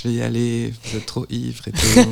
je vais y aller, vous êtes trop ivre et tout.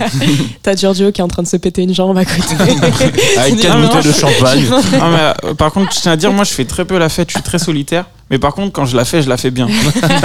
T'as Giorgio qui est en train de se péter une jambe à côté. Avec quatre bouteilles de champagne. Ah, mais, euh, par contre, je tiens à dire, moi, je fais très peu la fête, je suis très solitaire. Mais par contre, quand je la fais, je la fais bien.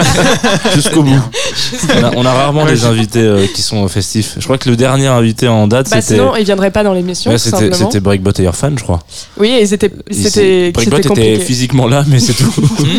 Jusqu'au bout. On a, on a rarement Ouais, des invités euh, qui sont festifs. Je crois que le dernier invité en date, Bah c'était. sinon, il viendrait pas dans l'émission, Ouais, c'était Breakbot et Fan, je crois. Oui, et c'était Breakbot était physiquement là, mais c'est tout.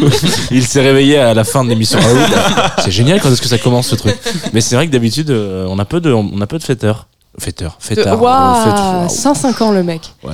il s'est réveillé à la fin de l'émission. Ah oui, bah, c'est génial quand est-ce que ça commence ce truc? Mais c'est vrai que d'habitude, euh, on a peu de, on a peu de fêteurs. Fêteurs, fêtards. Waouh, euh, waouh. 105 ans le mec. Ouais.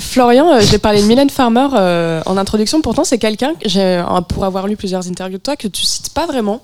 Florian, euh, j'ai parlé de Mylène Farmer euh, en introduction. Pourtant, c'est quelqu'un, euh, pour avoir lu plusieurs interviews de toi, que tu cites pas vraiment.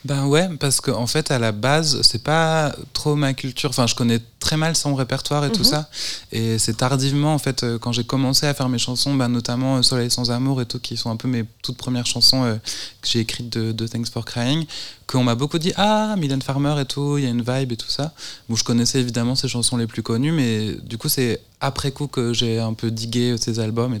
Ben ouais, parce qu'en en fait, à la base, c'est pas trop ma culture. Enfin, je connais très mal son répertoire et tout Mhm. ça. Et c'est tardivement, en fait, euh, quand j'ai commencé à faire mes chansons, ben, notamment euh, Soleil sans amour et tout, qui sont un peu mes toutes premières chansons euh, que j'ai écrites de, de Thanks for Crying, qu'on m'a beaucoup dit Ah, Mylène Farmer et tout, il y a une vibe et tout ça. Bon, je connaissais évidemment ses chansons les plus connues, mais du coup, c'est après coup que j'ai un peu digué ses albums et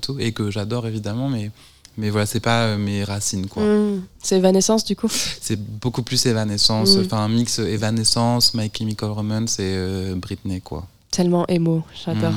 tout, et que j'adore évidemment, mais. Mais voilà, c'est pas euh, mes racines, quoi. Hmm, C'est Evanescence, du coup? C'est beaucoup plus Evanescence, Mm. enfin un mix Evanescence, My Chemical Romance et euh, Britney quoi. Tellement émo, j'adore.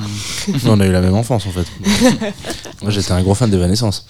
Mm. On a eu la même enfance en fait. Moi j'étais un gros fan d'Evanescence.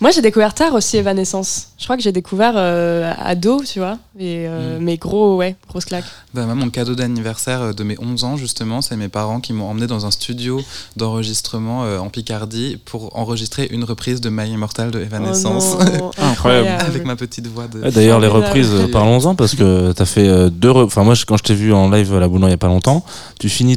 Moi, j'ai découvert tard aussi Evanescence. Je crois que j'ai découvert euh, ado, tu vois. Et, euh, Mais gros, ouais, grosse claque. Bah, moi, mon cadeau d'anniversaire euh, de mes 11 ans justement, c'est mes parents qui m'ont emmené dans un studio d'enregistrement euh, en Picardie pour enregistrer une reprise de My Immortal de Evanescence. Oh non, incroyable. Avec ma petite voix de. Ouais, D'ailleurs, les reprises, parlons-en parce que t'as fait euh, deux. Enfin, moi, quand je t'ai vu en live à la Boulogne il y a pas longtemps, tu finis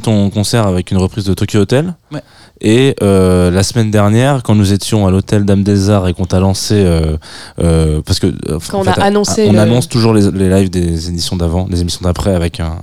ton concert avec une reprise de Tokyo Hotel. Ouais. Et euh, la semaine dernière, quand nous étions à l'hôtel Dame des Arts et qu'on t'a lancé, euh, euh, parce que Quand en on a annoncé on le- annonce toujours les, les lives des éditions d'avant, des émissions d'après avec un,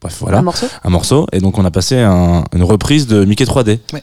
bref voilà, Un morceau un morceau. Et donc on a passé un- une reprise de Mickey 3D. Ouais.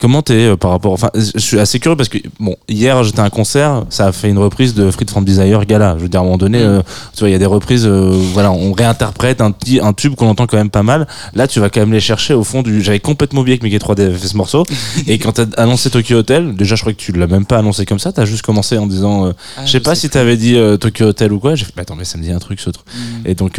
Comment t'es euh, par rapport Enfin, je suis assez curieux parce que bon, hier j'étais à un concert, ça a fait une reprise de Freed from Desire Gala. Je veux dire à un moment donné, euh, tu vois, il y a des reprises, euh, voilà, on réinterprète un petit un tube qu'on entend quand même pas mal. Là, tu vas quand même les chercher au fond du. J'avais complètement oublié que Mickey 3D avait fait ce morceau. et quand t'as annoncé Tokyo Hotel, déjà je crois que tu l'as même pas annoncé comme ça. T'as juste commencé en disant, euh, Ah, je sais pas si t'avais dit Tokyo Hotel ou quoi. J'ai fait, bah, attends, mais ça me dit un truc ce truc. Mm. Et donc,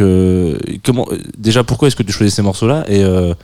euh, comment, déjà, pourquoi est-ce que tu choisis ces morceaux-là? Et, euh,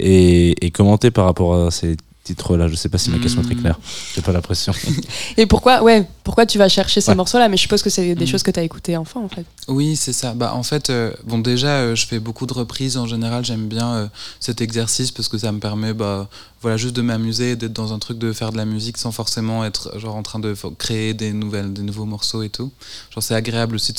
et, et comment t'es par rapport à ces titres-là Je sais pas si ma question est très claire. J'ai pas l'impression. Et pourquoi, ouais, pourquoi tu vas chercher ces Ouais. morceaux-là? Mais je suppose que c'est des Mm. choses que tu as écoutées enfant, en fait. Oui, c'est ça. Bah, en fait, euh, bon, déjà, euh, je fais beaucoup de reprises. En général, j'aime bien euh, cet exercice parce que ça me permet, bah, voilà, juste de m'amuser, d'être dans un truc de faire de la musique sans forcément être genre en train de créer des nouvelles, des nouveaux morceaux et tout. C'est agréable aussi de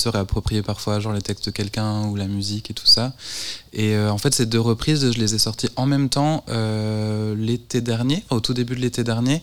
se réapproprier parfois, genre les textes de quelqu'un ou la musique et tout ça. Et en fait, ces deux reprises, je les ai sorties en même temps l'été dernier, au tout début de l'été dernier.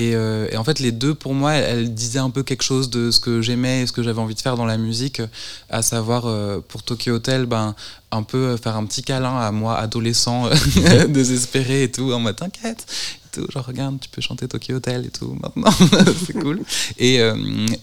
Et, euh, et en fait, les deux, pour moi, elles, elles disaient un peu quelque chose de ce que j'aimais et ce que j'avais envie de faire dans la musique, à savoir, euh, pour Tokyo Hotel, ben, un peu euh, faire un petit câlin à moi, adolescent, désespéré et tout, en mode t'inquiète. Tout, genre regarde, tu peux chanter Tokyo Hotel et tout maintenant, c'est cool. Et, euh,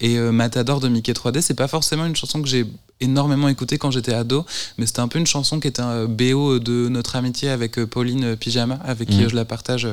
et euh, Matador de Mickey 3D, c'est pas forcément une chanson que j'ai énormément écoutée quand j'étais ado, mais c'était un peu une chanson qui était un BO de notre amitié avec euh, Pauline Pyjama, avec qui euh, je la partage,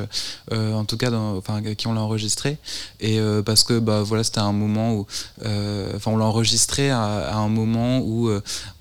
euh, en tout cas, dans, enfin, avec qui on l'a enregistré. Et parce que bah, voilà, c'était un moment où, enfin, on l'a enregistré à, à un moment où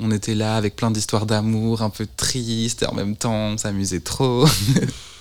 on était là avec plein d'histoires d'amour, un peu tristes, et en même temps, on s'amusait trop.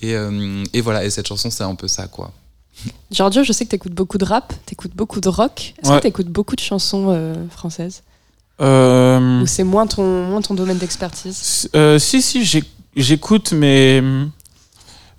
et, euh, et voilà, et cette chanson, c'est un peu ça, quoi. Giorgio, je sais que t'écoutes beaucoup de rap, t'écoutes beaucoup de rock. Est-ce Ouais. que t'écoutes beaucoup de chansons euh, françaises Euh, Ou c'est moins ton, moins ton domaine d'expertise Euh, si, si, j'écoute, mais,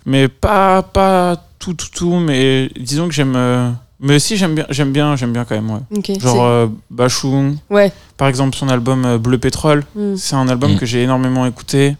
mais pas, pas tout, tout, tout, mais disons que j'aime. euh, mais si, j'aime bien, j'aime bien, j'aime bien quand même, ouais. Ok, c'est- Genre euh, Bachung, Ouais. par exemple, son album Bleu Pétrole, Mm. c'est un album Mm. que j'ai énormément écouté.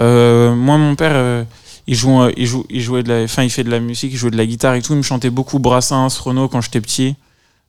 Euh, moi, mon père, euh, il, joue, euh, il, joue, il, jouait de la, enfin, il fait de la musique, il jouait de la guitare et tout. Il me chantait beaucoup Brassens, Renaud quand j'étais petit.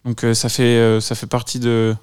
Donc euh, ça, fait, euh, ça fait partie de,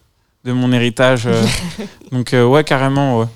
de mon héritage. euh. Donc euh, ouais, carrément, ouais.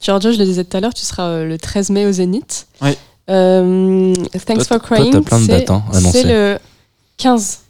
Giorgio, je le disais tout à l'heure, tu seras euh, le 13 mai au Zénith. Ouais. Euh, Thanks Toi, for Crying. t'as plein de c'est- dates, hein. C'est le 15.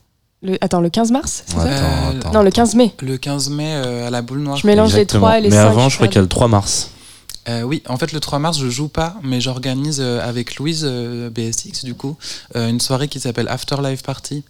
Le, attends, le 15 mars c'est ça Attends, attends. Non, le 15 mai. Le 15 mai euh, à la boule noire. Je mélange les Exactement. 3 et les Mais 5. avant, je crois qu'il y a le 3 mars. Euh, oui, en fait, le 3 mars, je joue pas, mais j'organise euh, avec Louise euh, BSX, du coup, une soirée qui s'appelle Afterlife Party,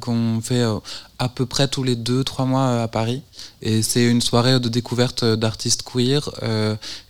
qu'on fait à peu près tous les 2-3 mois à Paris. Et c'est une soirée de découverte d'artistes queer,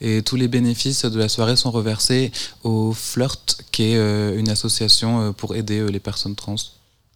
et tous les bénéfices de la soirée sont reversés au Flirt, qui est une association pour aider les personnes trans.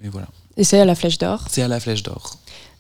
Et voilà. Et c'est à la Flèche d'Or? C'est à la Flèche d'Or.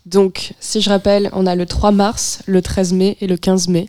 Donc, si je rappelle, on a le 3 mars, le 13 mai et le 15 mai.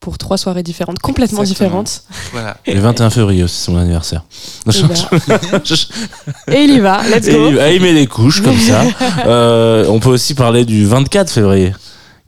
Pour trois soirées différentes, complètement Exactement. différentes. Voilà. Et le 21 février aussi, c'est mon anniversaire. Et, Et il y va, let's Et go. il, ah, il met des couches comme ça. Euh, on peut aussi parler du 24 février,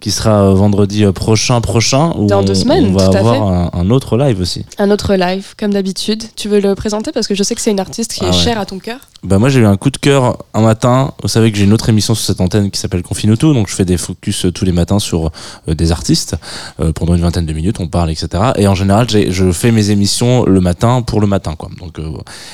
qui sera euh, vendredi euh, prochain, prochain. Où Dans on, deux semaines, On va tout à avoir fait. un, un autre live aussi. Un autre live, comme d'habitude. Tu veux le présenter? Parce que je sais que c'est une artiste qui Ah est ouais. chère à ton cœur. Bah moi j'ai eu un coup de cœur un matin. Vous savez que j'ai une autre émission sur cette antenne qui s'appelle Confine tout, donc je fais des focus euh, tous les matins sur euh, des artistes euh, pendant une vingtaine de minutes, on parle etc. Et en général je fais mes émissions le matin pour le matin quoi. Donc euh,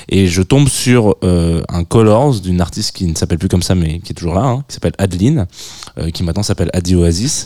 et je tombe sur un Colors d'une artiste qui ne s'appelle plus comme ça mais qui est toujours là, hein, qui s'appelle Adeline, qui maintenant s'appelle Adi Oasis.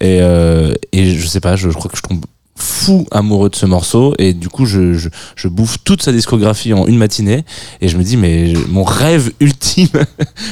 Et euh, et je sais pas, je, crois que je tombe fou amoureux de ce morceau. Et du coup je, bouffe toute sa discographie en une matinée. Et je me dis mais mon rêve ultime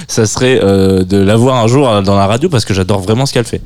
ça serait euh, de l'avoir un jour dans la radio parce que j'adore vraiment ce qu'elle fait.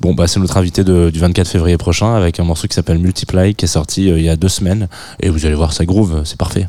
Bon bah c'est notre invité du 24 février prochain avec un morceau qui s'appelle Multiply qui est sorti euh, il y a deux semaines. Et vous allez voir ça groove c'est parfait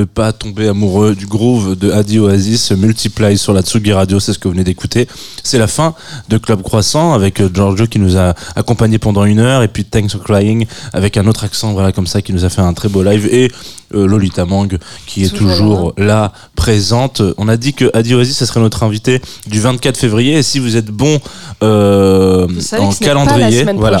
ne pas tomber amoureux du groove de Adi Oasis Multiply sur la Tsugi Radio, c'est ce que vous venez d'écouter. C'est la fin de Club Croissant avec euh, Giorgio qui nous a accompagnés pendant une heure et puis Thanks for Crying avec un autre accent voilà comme ça qui nous a fait un très beau live et euh, Lolita Mang qui est Toujours toujours là présente. On a dit que Adi Oasis ce serait notre invité du 24 février et si vous êtes bon euh, en calendrier, voilà,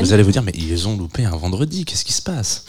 vous allez vous dire mais ils ont loupé un vendredi, qu'est-ce qui se passe?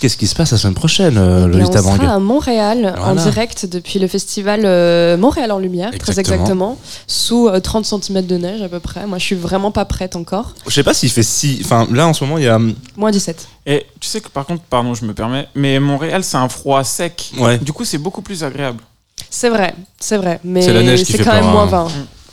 Qu'est-ce qui se passe la semaine prochaine, euh, Et on sera à Montréal en direct depuis le festival euh, Montréal en Lumière, très Exactement. sous euh, 30 cm de neige à peu près. Moi, je suis vraiment pas prête encore. Je sais pas s'il fait si. Enfin, là en ce moment, il y a. Moins 17. Et tu sais que par contre, pardon, je me permets, mais Montréal, c'est un froid sec. Ouais. Du coup, c'est beaucoup plus agréable. C'est vrai, c'est vrai, mais C'est la neige qui c'est fait quand même moins hein.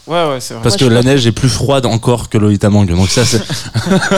20. Ouais, ouais, c'est vrai. Parce Moi, que la neige est plus froide encore que Lolita Mang. Donc ça, c'est.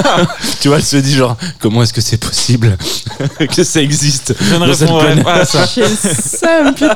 tu vois, elle se dit genre, comment est-ce que c'est possible que ça existe Je ne répondrai pas à ça. J'ai le seum, putain.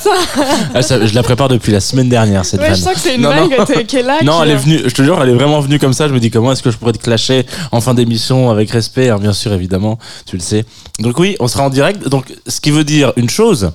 Ah, ça, Je la prépare depuis la semaine dernière cette Ouais, vanne. je sens que c'est une Non, qui est là. Non, qui- elle est venue, je te jure, elle est vraiment venue comme ça. Je me dis, comment est-ce que je pourrais te clasher en fin d'émission avec respect hein, Bien sûr, évidemment, tu le sais. Donc, oui, on sera en direct. Donc, ce qui veut dire une chose,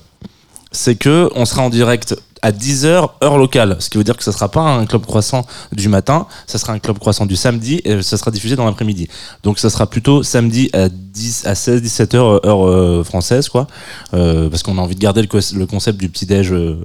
c'est que on sera en direct à 10h, heure locale. Ce qui veut dire que ça sera pas un club croissant du matin, ça sera un club croissant du samedi et ça sera diffusé dans l'après-midi. Donc, ça sera plutôt samedi à 10, à 16, 17h, heure euh, française, quoi. Euh, parce qu'on a envie de garder le, le concept du petit-déj. euh,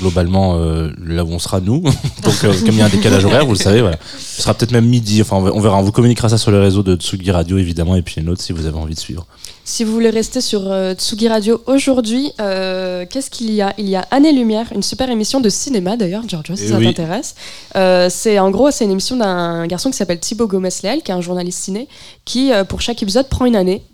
globalement euh, là où on sera nous donc euh, comme il y a un décalage horaire vous le savez voilà ce sera peut-être même midi enfin on verra on vous communiquera ça sur les réseaux de Tsugi Radio évidemment et puis une autre si vous avez envie de suivre Si vous voulez rester sur euh, Tsugi Radio aujourd'hui, euh, qu'est-ce qu'il y a? Il y a Année Lumière, une super émission de cinéma d'ailleurs, Giorgio, si Eh ça oui. t'intéresse. Euh, c'est en gros, c'est une émission d'un garçon qui s'appelle Thibaut Gomez-Léal, qui est un journaliste ciné, qui pour chaque épisode prend une année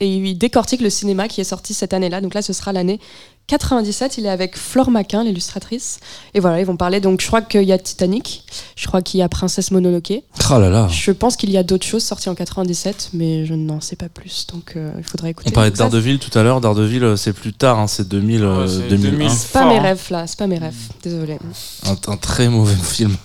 et il décortique le cinéma qui est sorti cette année-là. Donc là, ce sera l'année 97. Il est avec Flore Maquin, l'illustratrice. Et voilà, ils vont parler. Donc je crois qu'il y a Titanic, je crois qu'il y a Princesse Mononoke. oh là là Je pense qu'il y a d'autres choses sorties en 97, mais je n'en sais pas plus. Donc euh, il faudrait écouter. on parlait de Daredevil tout à l'heure Daredevil euh, c'est plus tard hein, c'est 2000 euh, Ouais, c'est 2001 2000. C'est pas mes rêves là, c'est pas mes rêves. Désolé. un, un très mauvais film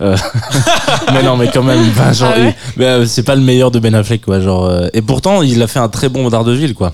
Euh, mais non mais quand même genre, Ah ouais il- mais, euh, c'est pas le meilleur de Ben Affleck quoi genre euh, et pourtant il a fait un très bon Daredevil quoi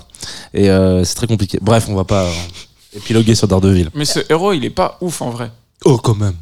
et euh, c'est très compliqué bref on va pas euh, épiloguer sur Daredevil Mais ce héros, il est pas ouf en vrai. oh quand même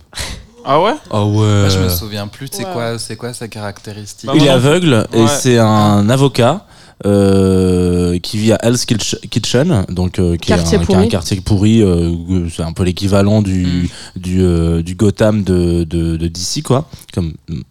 Ah ouais? Ah ouais Moi, je me souviens plus, c'est Ouais. quoi, c'est quoi sa caractéristique Bah, Il est aveugle et Ouais. c'est un avocat euh, qui vit à Hell's Kitch- Kitchen, donc euh, qui, est un, qui est un pourri. quartier pourri. euh, c'est un peu l'équivalent du du, euh, du Gotham de, de, de DC quoi. Comme mm,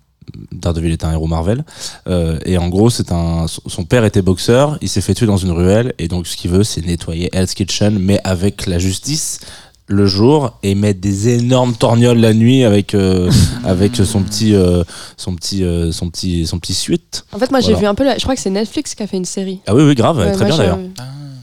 Daredevil est un héros Marvel. Euh, et en gros, c'est un son père était boxeur, il s'est fait tuer dans une ruelle et donc ce qu'il veut, c'est nettoyer Hell's Kitchen, mais avec la justice le jour et mettre des énormes torgnoles la nuit avec euh, avec son petit euh, son petit euh, son petit son petit suite En fait, moi j'ai vu un peu. La... Je crois que c'est Netflix qui a fait une série. ah oui oui grave Ouais, très bien d'ailleurs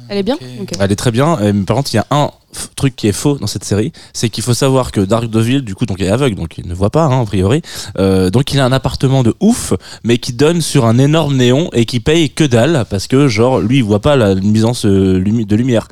Elle est bien elle est très bien euh, mais par contre il y a un truc qui est faux dans cette série c'est qu'il faut savoir que Daredevil du coup donc il est aveugle donc il ne voit pas hein, a priori Euh, donc il a un appartement de ouf mais qui donne sur un énorme néon et qui paye que dalle parce que genre lui il voit pas la nuisance euh, de lumière.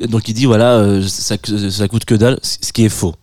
Donc il dit voilà euh, ça, ça coûte que dalle ce qui est faux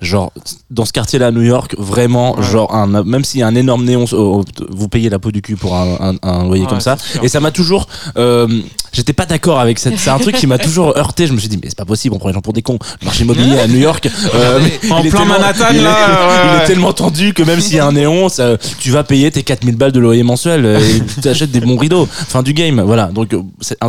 genre dans ce quartier là à New York vraiment Ouais. genre un, même s'il y a un énorme néon euh, vous payez la peau du cul pour un, un- un loyer Ouais, comme ça sûr. et ça m'a toujours euh, j'étais pas d'accord avec cette c'est un truc qui m'a toujours heurté je me suis dit mais c'est pas possible on prend les gens pour des cons le marché immobilier à New York euh, En plein Manhattan, il est- là, ouais, il est ouais. tellement tendu que même s'il y a un néon ça, tu vas payer tes 4000 balles de loyer mensuel et tu achètes des bons rideaux fin du game voilà donc c'est un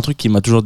truc qui m'a toujours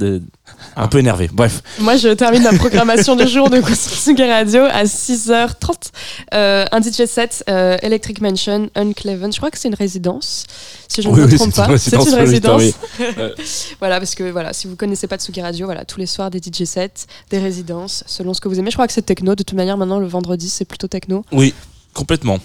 un peu énervé bref Moi, je termine ma programmation du jour de Tsugi Radio à 6h30. Euh, un DJ set, euh, Electric Mansion, Uncleven. Je crois que c'est une résidence, si je ne Oui, me oui, trompe pas. C'est une résidence. voilà, parce que voilà, si vous connaissez pas Tsugi Radio, voilà, tous les soirs des DJ sets, des résidences, selon ce que vous aimez. Je crois que c'est techno. De toute manière, maintenant, le vendredi, c'est plutôt techno. oui complètement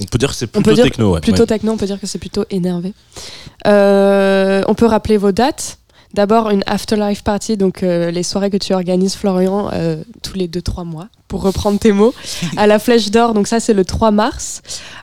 on peut dire que c'est plutôt techno ouais. plutôt Ouais. techno, on peut dire que c'est plutôt énervé. Euh, on peut rappeler vos dates. D'abord une afterlife party, donc euh, les soirées que tu organises, Florian, euh, tous les 2-3 mois, pour reprendre tes mots, à la Flèche d'Or, donc ça c'est le 3 mars.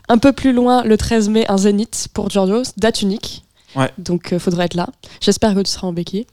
Un peu plus loin, le 13 mai, un zénith pour Giorgio, date unique. Ouais. Donc il faudra être là. J'espère que tu seras en béquille.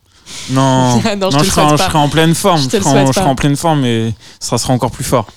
Non, Non, je non, le je, serai en, je pas. serai en pleine forme. Je Je, serai je en pleine forme et ça sera encore plus fort.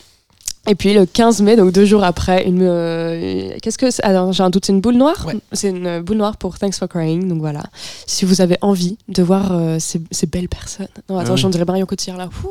Et puis le 15 mai, donc deux jours après, une, euh, qu'est-ce que c'est? Alors j'ai un doute, c'est une boule noire? C'est une boule noire pour Thanks for Crying. Donc voilà, si vous avez envie de voir euh, ces, ces belles personnes. Non, attends, Ah oui. j'en dirais Marion Cotillard là. Ouh.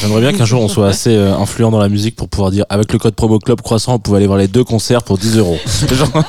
J'aimerais bien qu'un jour on soit assez euh, influent dans la musique pour pouvoir dire avec le code promo club croissant on pouvait aller voir les deux concerts pour 10 euros. Genre-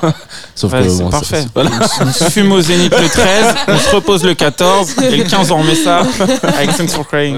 Sauf Ouais, que c'est bon, parfait. c'est- voilà. On se fume au Zénith le 13, on se repose le 14, et le 15 on remet ça avec Thanks for Crying.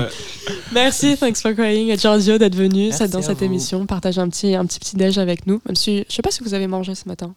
Merci, Thanks for Crying et Giorgio d'être venu dans cette vous. émission, partager un petit, un petit petit déj avec nous. Même si, je sais pas si vous avez mangé ce matin.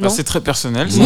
Bah, c'est très personnel. ça.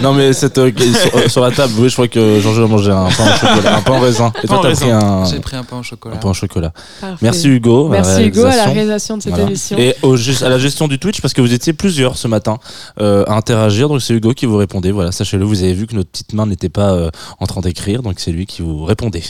non mais cette, euh, sur, euh, sur la table, oui, je crois que Jean-Jean a mangé un pain au chocolat, un pain en raisin. Et toi t'as pris un, J'ai pris un pain au chocolat. un pain au chocolat. Parfait. Merci Hugo. à la Merci Hugo à la réalisation. de cette Voilà. émission. Et au, à la gestion du Twitch, parce que vous étiez plusieurs ce matin euh, à interagir, donc c'est Hugo qui vous répondait. Voilà, sachez-le, vous avez vu que notre petite main n'était pas euh, en train d'écrire, donc c'est lui qui vous répondait.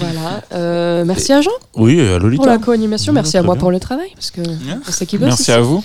Voilà. Euh, merci à Jean Oui, à Lolita. pour la co-animation. Ouais, Merci à très moi bien. pour le travail. Parce que on sait qui bosse. Merci à vous.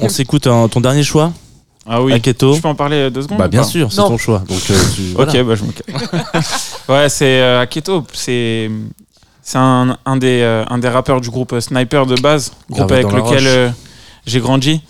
On s'écoute un- ton dernier choix? Ah oui. Aketo. Je peux en parler deux secondes Bah bien sûr, c'est ton choix. Donc, euh, tu- voilà. Ok, bah je me calme. ouais, c'est euh, Aketo. C'est c'est un, un des euh, un des rappeurs du groupe Sniper de base, groupe avec lequel euh, j'ai grandi.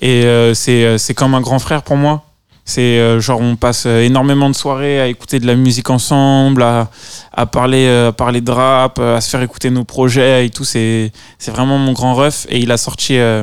Et euh, c'est euh, c'est comme un grand frère pour moi. C'est euh, genre on passe euh, énormément de soirées à écouter de la musique ensemble, à, à parler euh, à parler de rap, euh, à se faire écouter nos projets et tout. C'est c'est vraiment mon grand ref. Et il a sorti euh,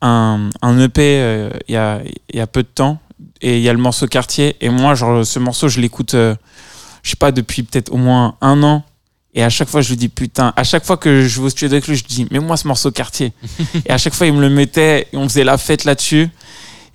un, un EP euh, il y, a, il y a peu de temps. Et il y a le morceau Quartier. Et moi genre ce morceau je l'écoute euh, je sais pas depuis peut-être au moins un an. Et à chaque fois je lui dis putain à chaque fois que je vais au studio avec lui je dis mais moi ce morceau Quartier. Et à chaque fois il me le mettait et on faisait la fête là-dessus.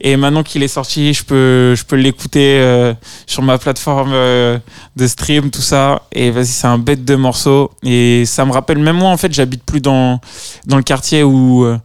Et maintenant qu'il est sorti je peux je peux l'écouter euh, sur ma plateforme euh, de stream tout ça. Et vas-y c'est un bête de morceau. Et ça me rappelle même moi en fait j'habite plus dans dans le quartier où euh,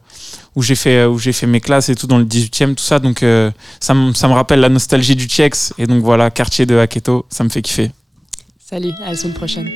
où j'ai fait où j'ai fait mes classes et tout dans le 18e tout ça donc euh, ça me ça me rappelle la nostalgie du Tchex et donc voilà quartier de Haketo ça me fait kiffer Salut, à la semaine prochaine.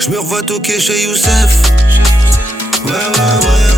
Je me revois toquer chez Youssef. Ouais, ouais, ouais.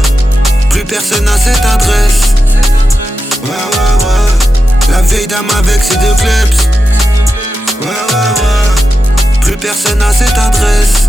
Plus personne n'a cette adresse. La vieille dame avec ses deux clubs. Ouais, ouais, ouais. Plus personne n'a cette adresse.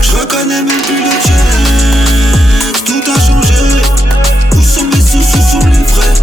Je reconnais même plus le check. Tout a changé. Où sont mes sous, où sont les vrais?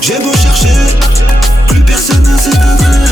J'ai beau chercher. Plus personne n'a cette adresse.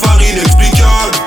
Cafard inexplicable.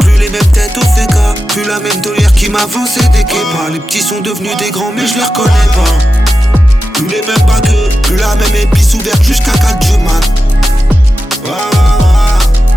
Plus les mêmes têtes au féca. Plus la même tolère qui m'avançait des pas. Les petits sont devenus des grands, mais je les reconnais pas. Plus les mêmes bagueux, plus la même épice ouverte jusqu'à 4 du mat.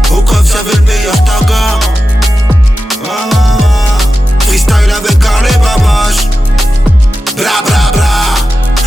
Au coffre, y'avait le meilleur taga. Freestyle avec Carl et Babache. Bra, bra, bra.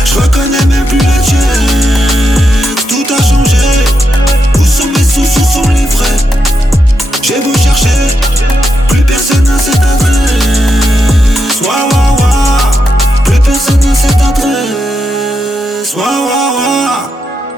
Je reconnais même plus le check. J'ai beau chercher. Plus personne n'a cette adresse. Ouais, ouais, ouais. Plus personne n'a cette adresse. Ouais, ouais, ouais.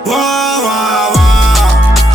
Ouais, ouais, ouais.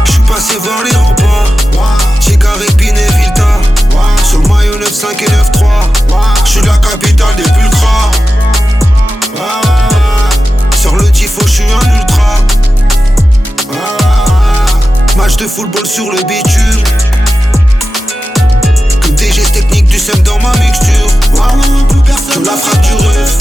J'suis passé voir les remparts. J'ai carépine et Vilta. Sur le maillot 9-5 et 9-3. J'suis la capitale des pulcras. Sur le tifo, j'suis un ultra. Match de football sur le bitume. Seum dans ma mixture. Plus personne. La frappe du ref.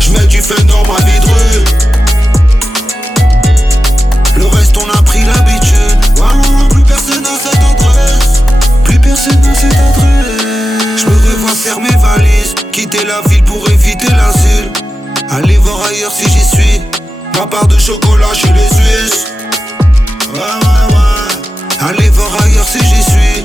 J'mets du fun dans ma vie de rue. Le reste, on a pris l'habitude. Plus personne n'a cette adresse. Plus personne n'a cette adresse. Je me revois faire mes valises. Quitter la ville pour éviter l'asile. Aller voir ailleurs si j'y suis. Ma part de chocolat chez les Suisses. Aller voir ailleurs si j'y suis.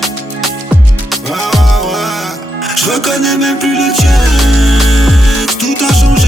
Je reconnais même plus le check. Tout a changé.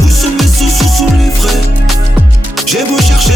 Où sont mes sous, où sont les vrais? J'ai beau chercher,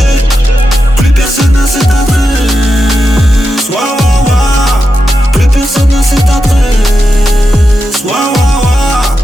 plus personne n'a cette adresse. Ouais, ouais, ouais. Plus personne n'a cette adresse. Wa wa wa,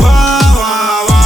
wa wa wa.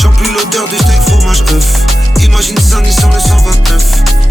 Chante plus l'odeur du steak fromage œuf. Imagine Sandy sans le 129.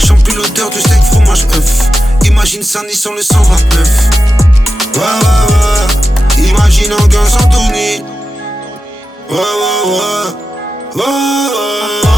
Chante plus l'odeur du steak fromage œuf. Imagine Sandy sans le 129. Wa wa wa. Imagine un gars sans wa. Wa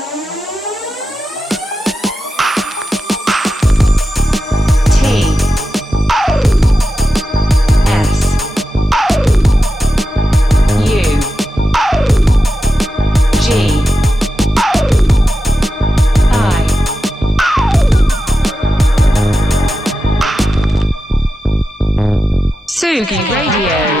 Sugi Radio